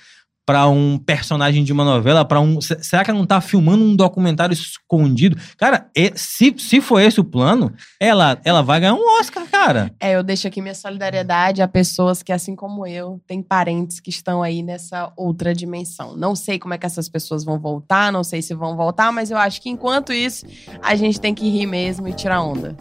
para um personagem de uma novela, para um. Será que ela não tá filmando um documentário escondido? Cara, se, se for esse o plano, ela, ela vai ganhar um Oscar, cara. É, eu deixo aqui minha solidariedade a pessoas que, assim como eu, têm parentes que estão aí nessa outra dimensão. Não sei como é que essas pessoas vão voltar, não sei se vão voltar, mas eu acho que enquanto isso, a gente tem que rir mesmo e tirar onda.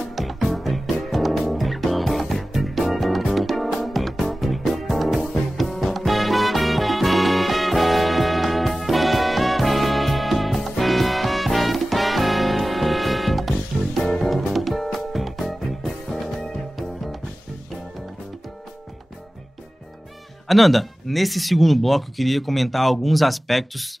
Ananda, nesse segundo bloco eu queria comentar alguns aspectos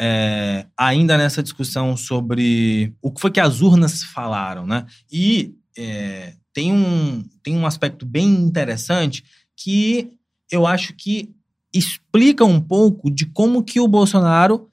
é, ainda nessa discussão sobre o que foi que as urnas falaram, né? E é, tem, um, tem um aspecto bem interessante que eu acho que explica um pouco de como que o Bolsonaro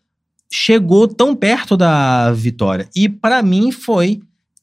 chegou tão perto da vitória. E para mim foi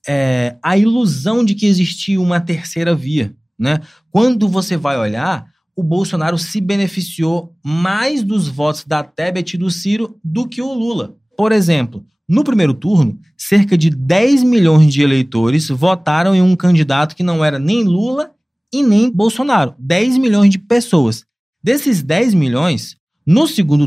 é, a ilusão de que existia uma terceira via. Né? Quando você vai olhar, o Bolsonaro se beneficiou mais dos votos da Tebet e do Ciro do que o Lula. Por exemplo, no primeiro turno, cerca de 10 milhões de eleitores votaram em um candidato que não era nem Lula e nem Bolsonaro. 10 milhões de pessoas. Desses 10 milhões, no segundo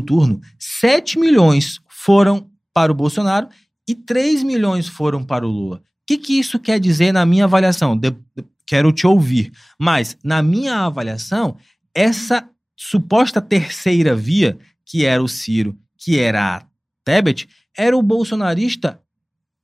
turno, 7 milhões foram para o Bolsonaro e 3 milhões foram para o Lula. O que, que isso quer dizer na minha avaliação? De, de, quero te ouvir. Mas, na minha avaliação, essa suposta terceira via, que era o Ciro, que era a Tebet, era o bolsonarista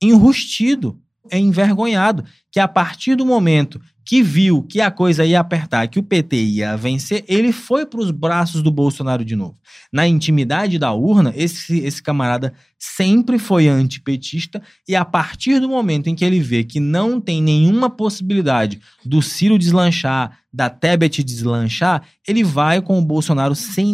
enrustido, envergonhado, que a partir do momento que viu que a coisa ia apertar, que o PT ia vencer, ele foi para os braços do Bolsonaro de novo. Na intimidade da urna, esse, esse camarada sempre foi antipetista e a partir do momento em que ele vê que não tem nenhuma possibilidade do Ciro deslanchar, da Tebet deslanchar, ele vai com o Bolsonaro sem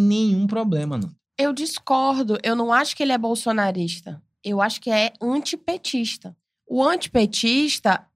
nenhum problema. Não. Eu discordo. Eu não acho que ele é bolsonarista. Eu acho que é antipetista. O antipetista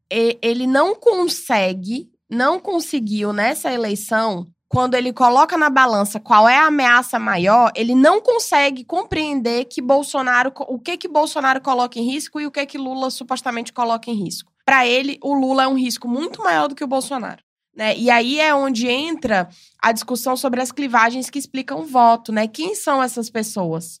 ele não consegue, não conseguiu nessa eleição, quando ele coloca na balança qual é a ameaça maior, ele não consegue compreender que Bolsonaro, o que que Bolsonaro coloca em risco e o que que Lula supostamente coloca em risco. Para ele, o Lula é um risco muito maior do que o Bolsonaro. Né? E aí é onde entra a discussão sobre as clivagens que explicam o voto, né? Quem são essas pessoas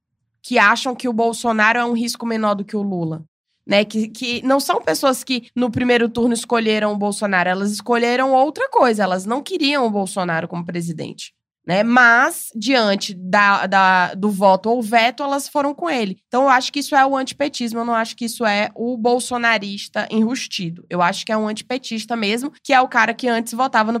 que acham que o Bolsonaro é um risco menor do que o Lula? Né? Que, que não são pessoas que no primeiro turno escolheram o Bolsonaro, elas escolheram outra coisa, elas não queriam o Bolsonaro como presidente né? Mas, diante da, da, do voto ou veto, elas foram com ele. Então, eu acho que isso é o antipetismo, eu não acho que isso é o bolsonarista enrustido. Eu acho que é um antipetista mesmo, que é o cara que antes votava no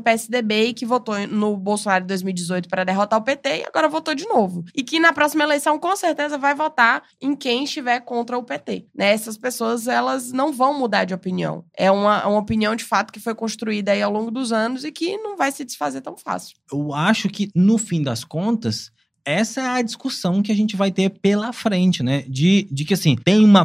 PSDB e que votou no Bolsonaro em 2018 para derrotar o PT e agora votou de novo. E que na próxima eleição, com certeza, vai votar em quem estiver contra o PT. Né? Essas pessoas, elas não vão mudar de opinião. É uma, uma opinião, de fato, que foi construída aí ao longo dos anos e que não vai se desfazer tão fácil. Eu acho que no fim das contas, essa é a discussão que a gente vai ter pela frente, né? De, de que, assim, tem uma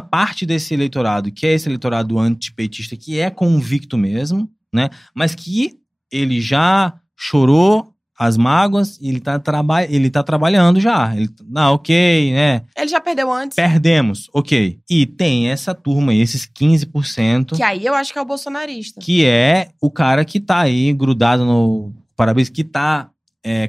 parte desse eleitorado, que é esse eleitorado antipetista, que é convicto mesmo, né? Mas que ele já chorou as mágoas e ele tá, traba ele tá trabalhando já. Ele, ah, ok, né? Ele já perdeu antes. Perdemos, ok. E tem essa turma aí, esses 15%. Que aí eu acho que é o bolsonarista. Que é o cara que tá aí grudado no parabéns, que tá é,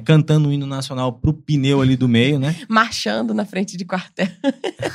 cantando o hino nacional pro pneu ali do meio, né? Marchando na frente de quartel.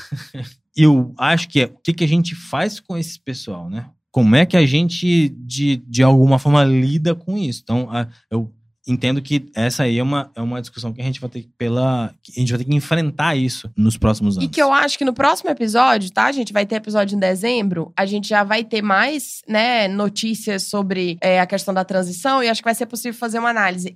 eu acho que é o que, que a gente faz com esse pessoal, né? Como é que a gente, de, de alguma forma, lida com isso? Então, a, eu entendo que essa aí é uma, é uma discussão que a gente vai ter que pela a gente vai ter que enfrentar isso nos próximos anos. E que eu acho que no próximo episódio, tá? A gente vai ter episódio em dezembro, a gente já vai ter mais, né, notícias sobre é, a questão da transição e acho que vai ser possível fazer uma análise.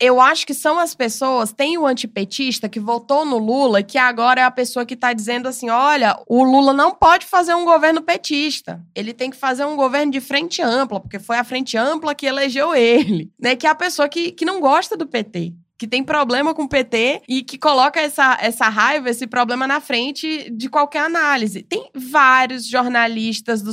Eu acho que são as pessoas, tem o antipetista que votou no Lula, que agora é a pessoa que tá dizendo assim, olha, o Lula não pode fazer um governo petista. Ele tem que fazer um governo de frente ampla, porque foi a frente ampla que elegeu ele, né? Que é a pessoa que, que não gosta gosta do PT que tem problema com o PT e que coloca essa, essa raiva, esse problema na frente de qualquer análise. Tem vários jornalistas do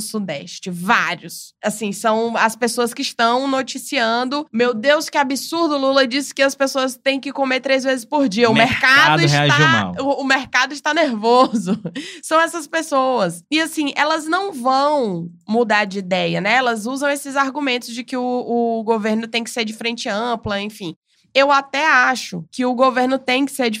Sudeste, vários. Assim, são as pessoas que estão noticiando. Meu Deus, que absurdo! Lula disse que as pessoas têm que comer três vezes por dia. O, mercado, mercado está. O, o mercado está nervoso. são essas pessoas. E assim, elas não vão mudar de ideia, né? Elas usam esses argumentos de que o, o governo tem que ser de frente ampla, enfim. Eu até acho que o governo tem que ser de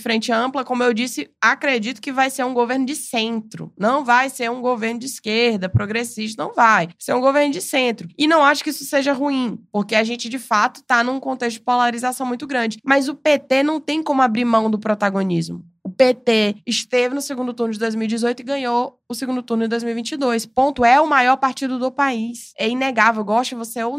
frente ampla, como eu disse, acredito que vai ser um governo de centro. Não vai ser um governo de esquerda, progressista, não vai. Vai ser um governo de centro. E não acho que isso seja ruim, porque a gente de fato está num contexto de polarização muito grande. Mas o PT não tem como abrir mão do protagonismo. PT esteve no segundo turno de 2018 e ganhou o segundo turno de 2022. Ponto. É o maior partido do país. É inegável, goste você ou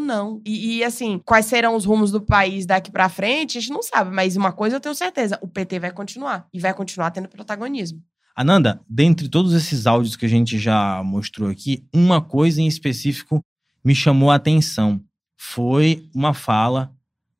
não. E, e assim, quais serão os rumos do país daqui para frente, a gente não sabe. Mas uma coisa eu tenho certeza: o PT vai continuar. E vai continuar tendo protagonismo. Ananda, dentre todos esses áudios que a gente já mostrou aqui, uma coisa em específico me chamou a atenção. Foi uma fala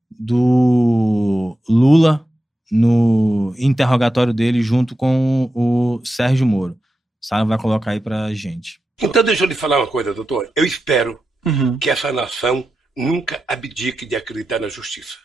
do Lula no interrogatório dele junto com o Sérgio Moro. Sara vai colocar aí pra gente. Então deixa eu lhe falar uma coisa, doutor. Eu espero uhum. que essa nação nunca abdique de acreditar na justiça.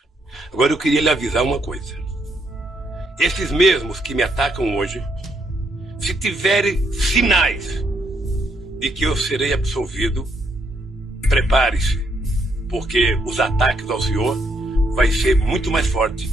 Agora eu queria lhe avisar uma coisa. Esses mesmos que me atacam hoje se tiverem sinais de que eu serei absolvido, prepare-se, porque os ataques ao senhor vai ser muito mais forte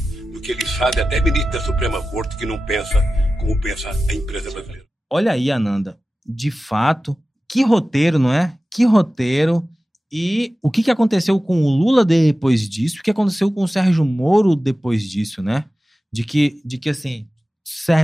que ele sabe até ministro da Suprema Corte que não pensa como pensa a empresa brasileira. Olha aí, Ananda, de fato, que roteiro, não é? Que roteiro. E o que, que aconteceu com o Lula depois disso? O que aconteceu com o Sérgio Moro depois disso, né? De que, de que assim,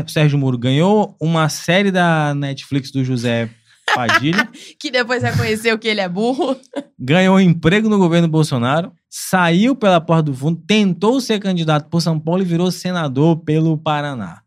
Sérgio Moro ganhou uma série da Netflix do José Padilha. que depois reconheceu que ele é burro. Ganhou emprego no governo Bolsonaro, saiu pela porta do fundo, tentou ser candidato por São Paulo e virou senador pelo Paraná,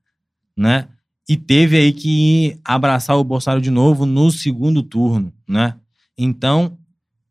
né? E teve aí que abraçar o Bolsonaro de novo no segundo turno, né? Então,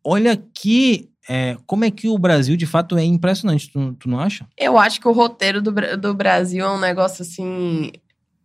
olha que é, como é que o Brasil, de fato, é impressionante, tu, tu não acha? Eu acho que o roteiro do, do Brasil é um negócio assim.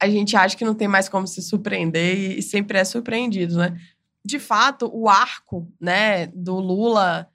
A gente acha que não tem mais como se surpreender e sempre é surpreendido, né? De fato, o arco, né, do Lula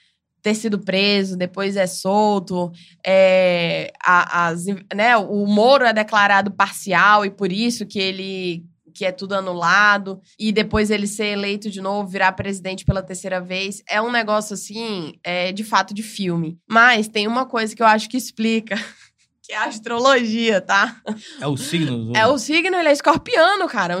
ter sido preso, depois é solto, é, a, as, né, o Moro é declarado parcial e por isso que ele que é tudo anulado, e depois ele ser eleito de novo, virar presidente pela terceira vez, é um negócio assim, é, de fato, de filme. Mas tem uma coisa que eu acho que explica. Que é a astrologia, tá? É o signo do... É o signo, ele é escorpiano, cara. Um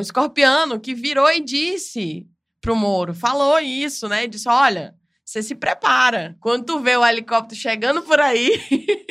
escorpiano que virou e disse pro Moro, falou isso, né? Disse: olha, você se prepara. Quando tu vê o helicóptero chegando por aí,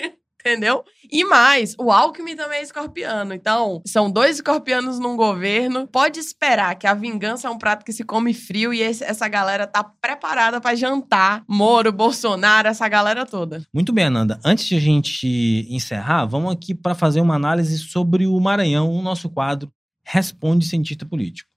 entendeu? E mais, o Alckmin também é escorpiano. Então, são dois escorpianos num governo. Pode esperar que a vingança é um prato que se come frio e esse, essa galera tá preparada para jantar. Moro, Bolsonaro, essa galera toda. Muito bem, Ananda. Antes de a gente encerrar, vamos aqui para fazer uma análise sobre o Maranhão, o nosso quadro Responde Cientista Político.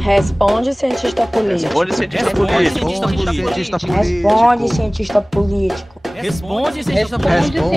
Responde, cientista político. Responde, cientista político. Responde, cientista político. Responde, cientista político.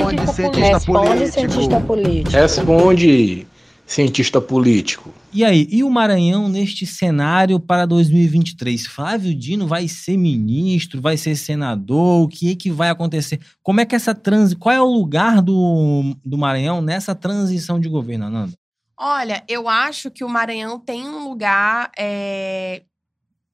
Responde, cientista político. Responde, cientista político. E aí, e o Maranhão neste cenário para 2023? Flávio Dino vai ser ministro, vai ser senador? O que é que vai acontecer? Como é que essa transi... Qual é o lugar do, do Maranhão nessa transição de governo, Ananda? Olha, eu acho que o Maranhão tem um lugar é,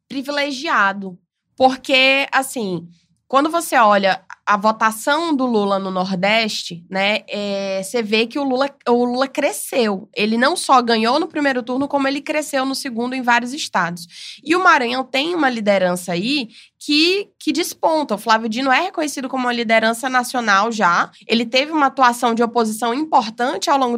privilegiado. Porque, assim, quando você olha a votação do Lula no Nordeste, né, é, você vê que o Lula, o Lula cresceu. Ele não só ganhou no primeiro turno, como ele cresceu no segundo em vários estados. E o Maranhão tem uma liderança aí que, que desponta. O Flávio Dino é reconhecido como uma liderança nacional já. Ele teve uma atuação de oposição importante ao longo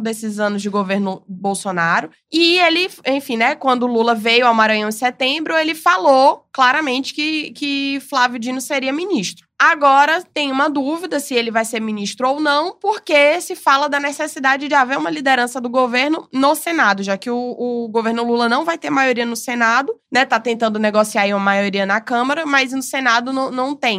desses anos de governo Bolsonaro. E ele, enfim, né, quando Lula veio ao Maranhão em setembro, ele falou claramente que, que Flávio Dino seria ministro. Agora tem uma dúvida se ele vai ser ministro ou não, porque se fala da necessidade de haver uma liderança do governo no Senado, já que o, o governo Lula não vai ter maioria no Senado, né? Tá tentando negociar uma maioria na Câmara, mas no Senado não, não tem.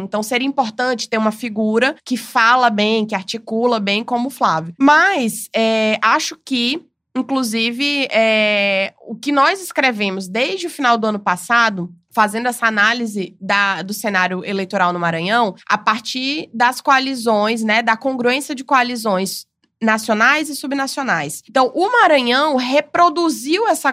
Então seria importante ter uma figura que fala bem, que articula bem, como o Flávio. Mas é, acho que Inclusive, é, o que nós escrevemos desde o final do ano passado fazendo essa análise da, do cenário eleitoral no Maranhão a partir das coalizões, né, da congruência de coalizões nacionais e subnacionais. Então, o Maranhão reproduziu essa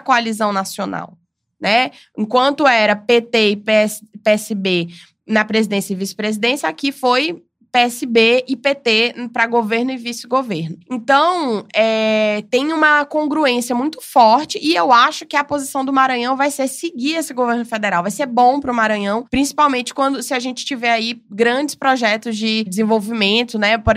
coalizão nacional, né? Enquanto era PT e PS, PSB na presidência e vice-presidência, aqui foi PSB e PT para governo e vice-governo. Então, é, tem uma congruência muito forte e eu acho que a posição do Maranhão vai ser seguir esse governo federal. Vai ser bom para o Maranhão, principalmente quando se a gente tiver aí grandes projetos de desenvolvimento, né? Por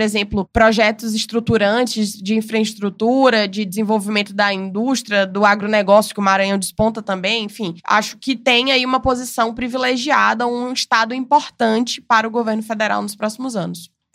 exemplo, projetos estruturantes de infraestrutura, de desenvolvimento da indústria, do agronegócio que o Maranhão desponta também. Enfim, acho que tem aí uma posição privilegiada, um estado importante para o governo federal nos próximos anos.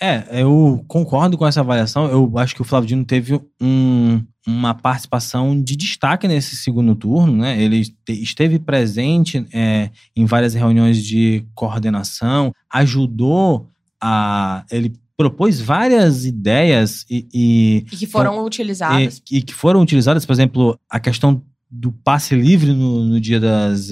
É, eu concordo com essa avaliação. Eu acho que o Flávio Dino teve um, uma participação de destaque nesse segundo turno, né? Ele esteve presente é, em várias reuniões de coordenação, ajudou a. Ele propôs várias ideias e. E, e que foram então, utilizadas. E, e, que foram utilizadas, por exemplo, a questão do passe livre no, no, dia das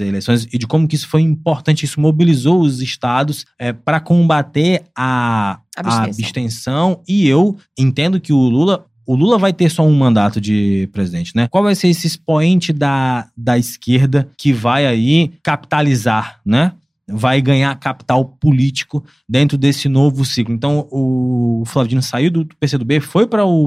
eleições e de como que isso foi importante, isso mobilizou os estados é, para combater a abstenção. a abstenção. E eu entendo que o Lula o Lula vai ter só um mandato de presidente, né? Qual vai ser esse expoente da, da esquerda que vai aí capitalizar, né? Vai ganhar capital político dentro desse novo ciclo. Então, o Flavino saiu do PCdoB, foi para o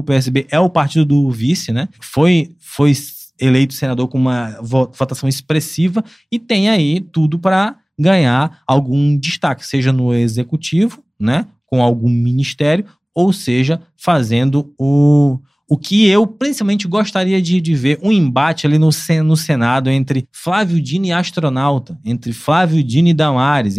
PSB, é o partido do vice, né? Foi, foi eleito senador com uma votação expressiva e tem aí tudo para ganhar algum destaque, seja no executivo, né, com algum ministério, ou seja, fazendo o, o que eu principalmente gostaria de, de ver, um embate ali no, no Senado entre Flávio Dino e astronauta, entre Flávio Dino e Damares,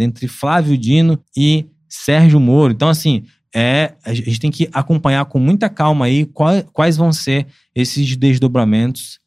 entre Flávio Dino e Sérgio Moro. Então, assim, é, a gente tem que acompanhar com muita calma aí quais, quais vão ser esses desdobramentos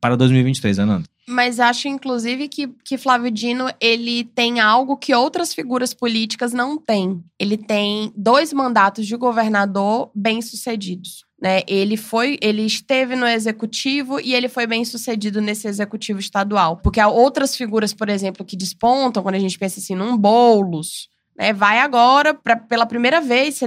para 2023, Ananda. Mas acho, inclusive, que, que Flávio Dino ele tem algo que outras figuras políticas não têm. Ele tem dois mandatos de governador bem-sucedidos. Né? Ele foi, ele esteve no executivo e ele foi bem sucedido nesse executivo estadual. Porque há outras figuras, por exemplo, que despontam quando a gente pensa assim num Boulos, né, vai agora, pra, pela primeira vez, ser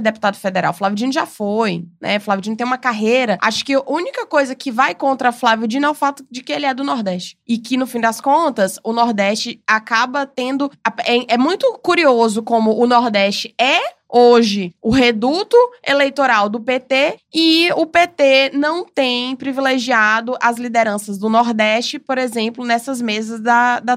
deputado federal. Flávio Dino já foi, né? Flávio Dino tem uma carreira. Acho que a única coisa que vai contra Flávio Dino é o fato de que ele é do Nordeste. E que, no fim das contas, o Nordeste acaba tendo. É, é muito curioso como o Nordeste é hoje o reduto eleitoral do PT e o PT não tem privilegiado as lideranças do Nordeste, por exemplo, nessas mesas da, da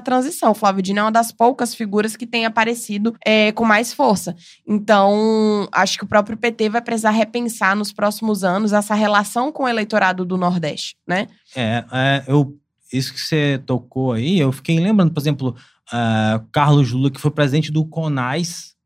transição. Flávio Dino é uma das poucas figuras que tem aparecido é, com mais força. Então, acho que o próprio PT vai precisar repensar nos próximos anos essa relação com o eleitorado do Nordeste, né? É, é eu, isso que você tocou aí, eu fiquei lembrando, por exemplo, uh, Carlos Lula, que foi presidente do CONAS,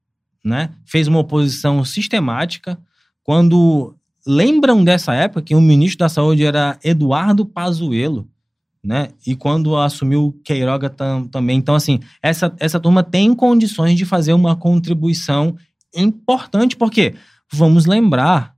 né? Fez uma oposição sistemática. Quando lembram dessa época que o ministro da Saúde era Eduardo Pazuello, né? E quando assumiu Queiroga tam, também. Então, assim, essa, essa turma tem condições de fazer uma contribuição importante, porque, vamos lembrar,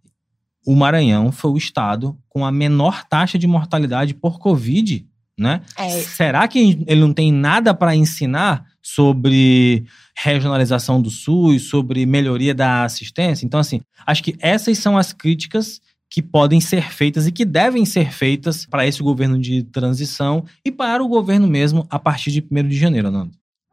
o Maranhão foi o estado com a menor taxa de mortalidade por Covid, né? É. Será que ele não tem nada para ensinar sobre regionalização do SUS, sobre melhoria da assistência. Então, assim, acho que essas são as críticas que podem ser feitas e que devem ser feitas para esse governo de transição e para o governo mesmo a partir de 1 de janeiro, Nando.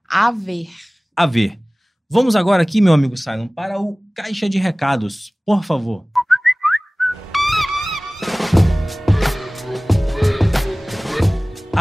A ver. A ver. Vamos agora aqui, meu amigo Simon, para o Caixa de Recados. Por favor.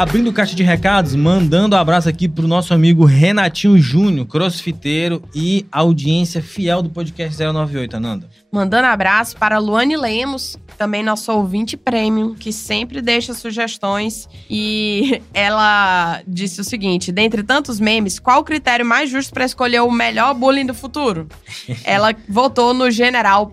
Abrindo caixa de recados, mandando um abraço aqui pro nosso amigo Renatinho Júnior, crossfiteiro e audiência fiel do podcast 098, Ananda. Mandando abraço para Luane Lemos, também nosso ouvinte premium, que sempre deixa sugestões. E ela disse o seguinte: dentre tantos memes, qual o critério mais justo para escolher o melhor bullying do futuro? ela votou no general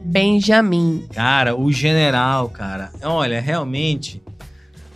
Benjamin. Cara, o general, cara. Olha, realmente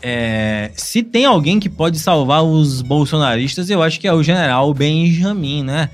é, se tem alguém que pode salvar os bolsonaristas, eu acho que é o general Benjamin, né?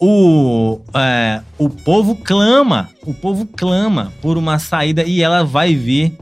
O, é, o povo clama, o povo clama por uma saída e ela vai vir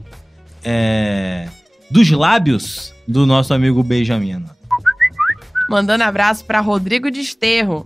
é, dos lábios do nosso amigo Benjamin. Mandando abraço para Rodrigo Desterro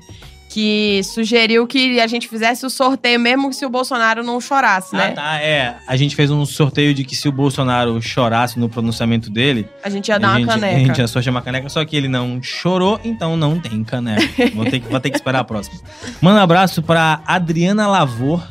que sugeriu que a gente fizesse o sorteio mesmo se o Bolsonaro não chorasse, né? Ah, tá, é. A gente fez um sorteio de que se o Bolsonaro chorasse no pronunciamento dele... A gente ia dar uma gente, caneca. A gente ia sortear uma caneca, só que ele não chorou, então não tem caneca. vou, ter que, vou ter que esperar a próxima. Manda um abraço pra Adriana Lavor,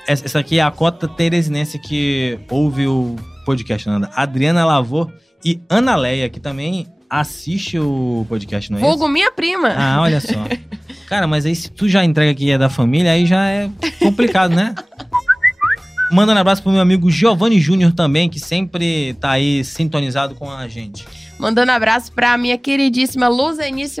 Essa, essa aqui é a cota teresinense que ouve o podcast, Nanda. Adriana Lavor e Ana Leia, que também assiste o podcast, não é Vulgo minha prima. Ah, olha só. Cara, mas aí se tu já entrega que é da família, aí já é complicado, né? Mandando um abraço pro meu amigo Giovanni Júnior também, que sempre tá aí sintonizado com a gente. Mandando abraço pra minha queridíssima Luzenice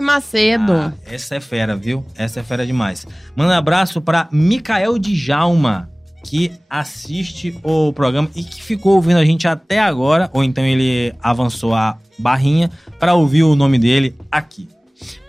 Macedo. Ah, essa é fera, viu? Essa é fera demais. Manda um abraço pra Micael Djalma, que assiste o programa e que ficou ouvindo a gente até agora, ou então ele avançou a barrinha para ouvir o nome dele aqui.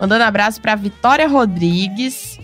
Mandando abraço pra Vitória Rodrigues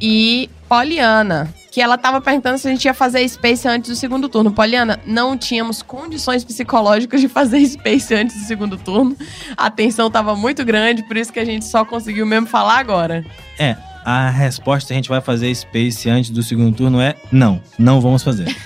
e Poliana, que ela tava perguntando se a gente ia fazer Space antes do segundo turno. Poliana, não tínhamos condições psicológicas de fazer Space antes do segundo turno. A tensão tava muito grande, por isso que a gente só conseguiu mesmo falar agora. É, a resposta se a gente vai fazer Space antes do segundo turno é não, não vamos fazer.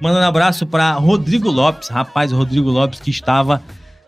Mandando um abraço para Rodrigo Lopes, rapaz, Rodrigo Lopes que estava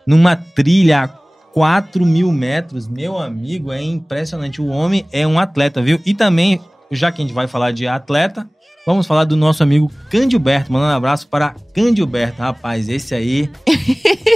numa trilha 4 mil metros. Meu amigo, é impressionante. O homem é um atleta, viu? E também, já que a gente vai falar de atleta, vamos falar do nosso amigo Candilberto. Mandando um abraço para Candilberto. Rapaz, esse aí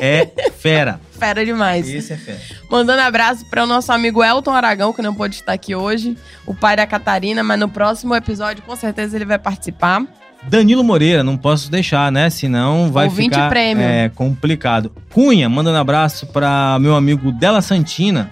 é fera. Fera demais. Esse é fera. Mandando abraço para o nosso amigo Elton Aragão, que não pôde estar aqui hoje, o pai da Catarina, mas no próximo episódio com certeza ele vai participar. Danilo Moreira, não posso deixar, né? Senão vai Ouvinte ficar prêmio. é, complicado. Cunha, mandando abraço para meu amigo Della Santina.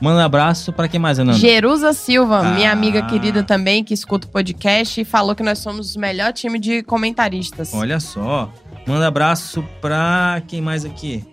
Manda abraço para quem mais, Ananda? Jerusa Silva, Ah. minha amiga querida também, que escuta o podcast e falou que nós somos o melhor time de comentaristas. Olha só. Manda abraço pra quem mais aqui?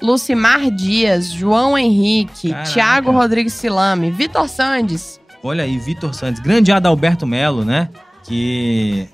Lucimar Dias, João Henrique, Caraca. Thiago Rodrigues Silame, Vitor Sandes. Olha aí, Vitor Santos. Grande Adalberto Melo, né? Que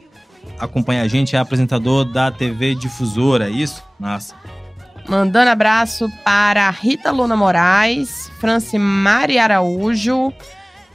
acompanha a gente, é apresentador da TV Difusora, é isso? Nossa. Mandando abraço para Rita Luna Moraes, Francimari Araújo,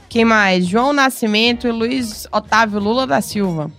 quem mais? João Nascimento e Luiz Otávio Lula da Silva.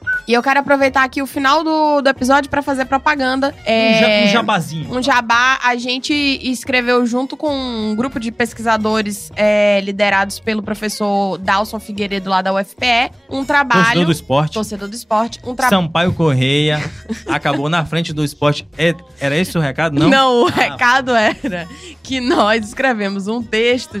E eu quero aproveitar aqui o final do, do episódio para fazer propaganda. Um, É, ja- um jabazinho. um jabá, a gente escreveu junto com um grupo de pesquisadores é, liderados pelo professor Dalson Figueiredo lá da UFPE, um trabalho. Torcedor do esporte. Torcedor do esporte, um trabalho. Sampaio Correia acabou na frente do esporte. É- Era esse o recado? Não? Não, o Ah, recado era que nós escrevemos um texto,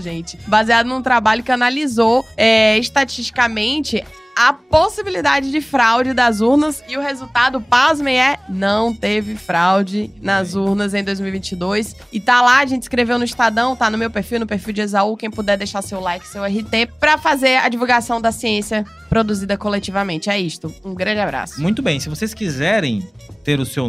gente, baseado num trabalho que analisou é, estatisticamente a possibilidade de fraude das urnas e o resultado, pasmem, é não teve fraude nas urnas em 2022. E tá lá, a gente escreveu no Estadão, tá no meu perfil, no perfil de Exaú, quem puder deixar seu like, seu RT, pra fazer a divulgação da ciência produzida coletivamente. É isto. Um grande abraço. Muito bem, se vocês quiserem ter o seu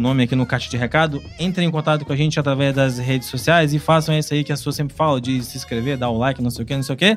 nome aqui no caixa de recado, entrem em contato com a gente através das redes sociais e façam isso aí que a sua sempre fala, de se inscrever, dar o like, não sei o que, não sei o que.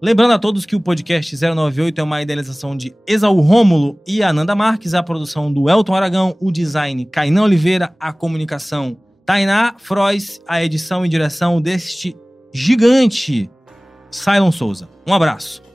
Lembrando a todos que o podcast 098 é uma idealização de Exaú Rômulo e Ananda Marques, a produção do Elton Aragão, o design Kainan Oliveira, a comunicação Tainá Frois, a edição e direção deste gigante Cylon Souza. Um abraço.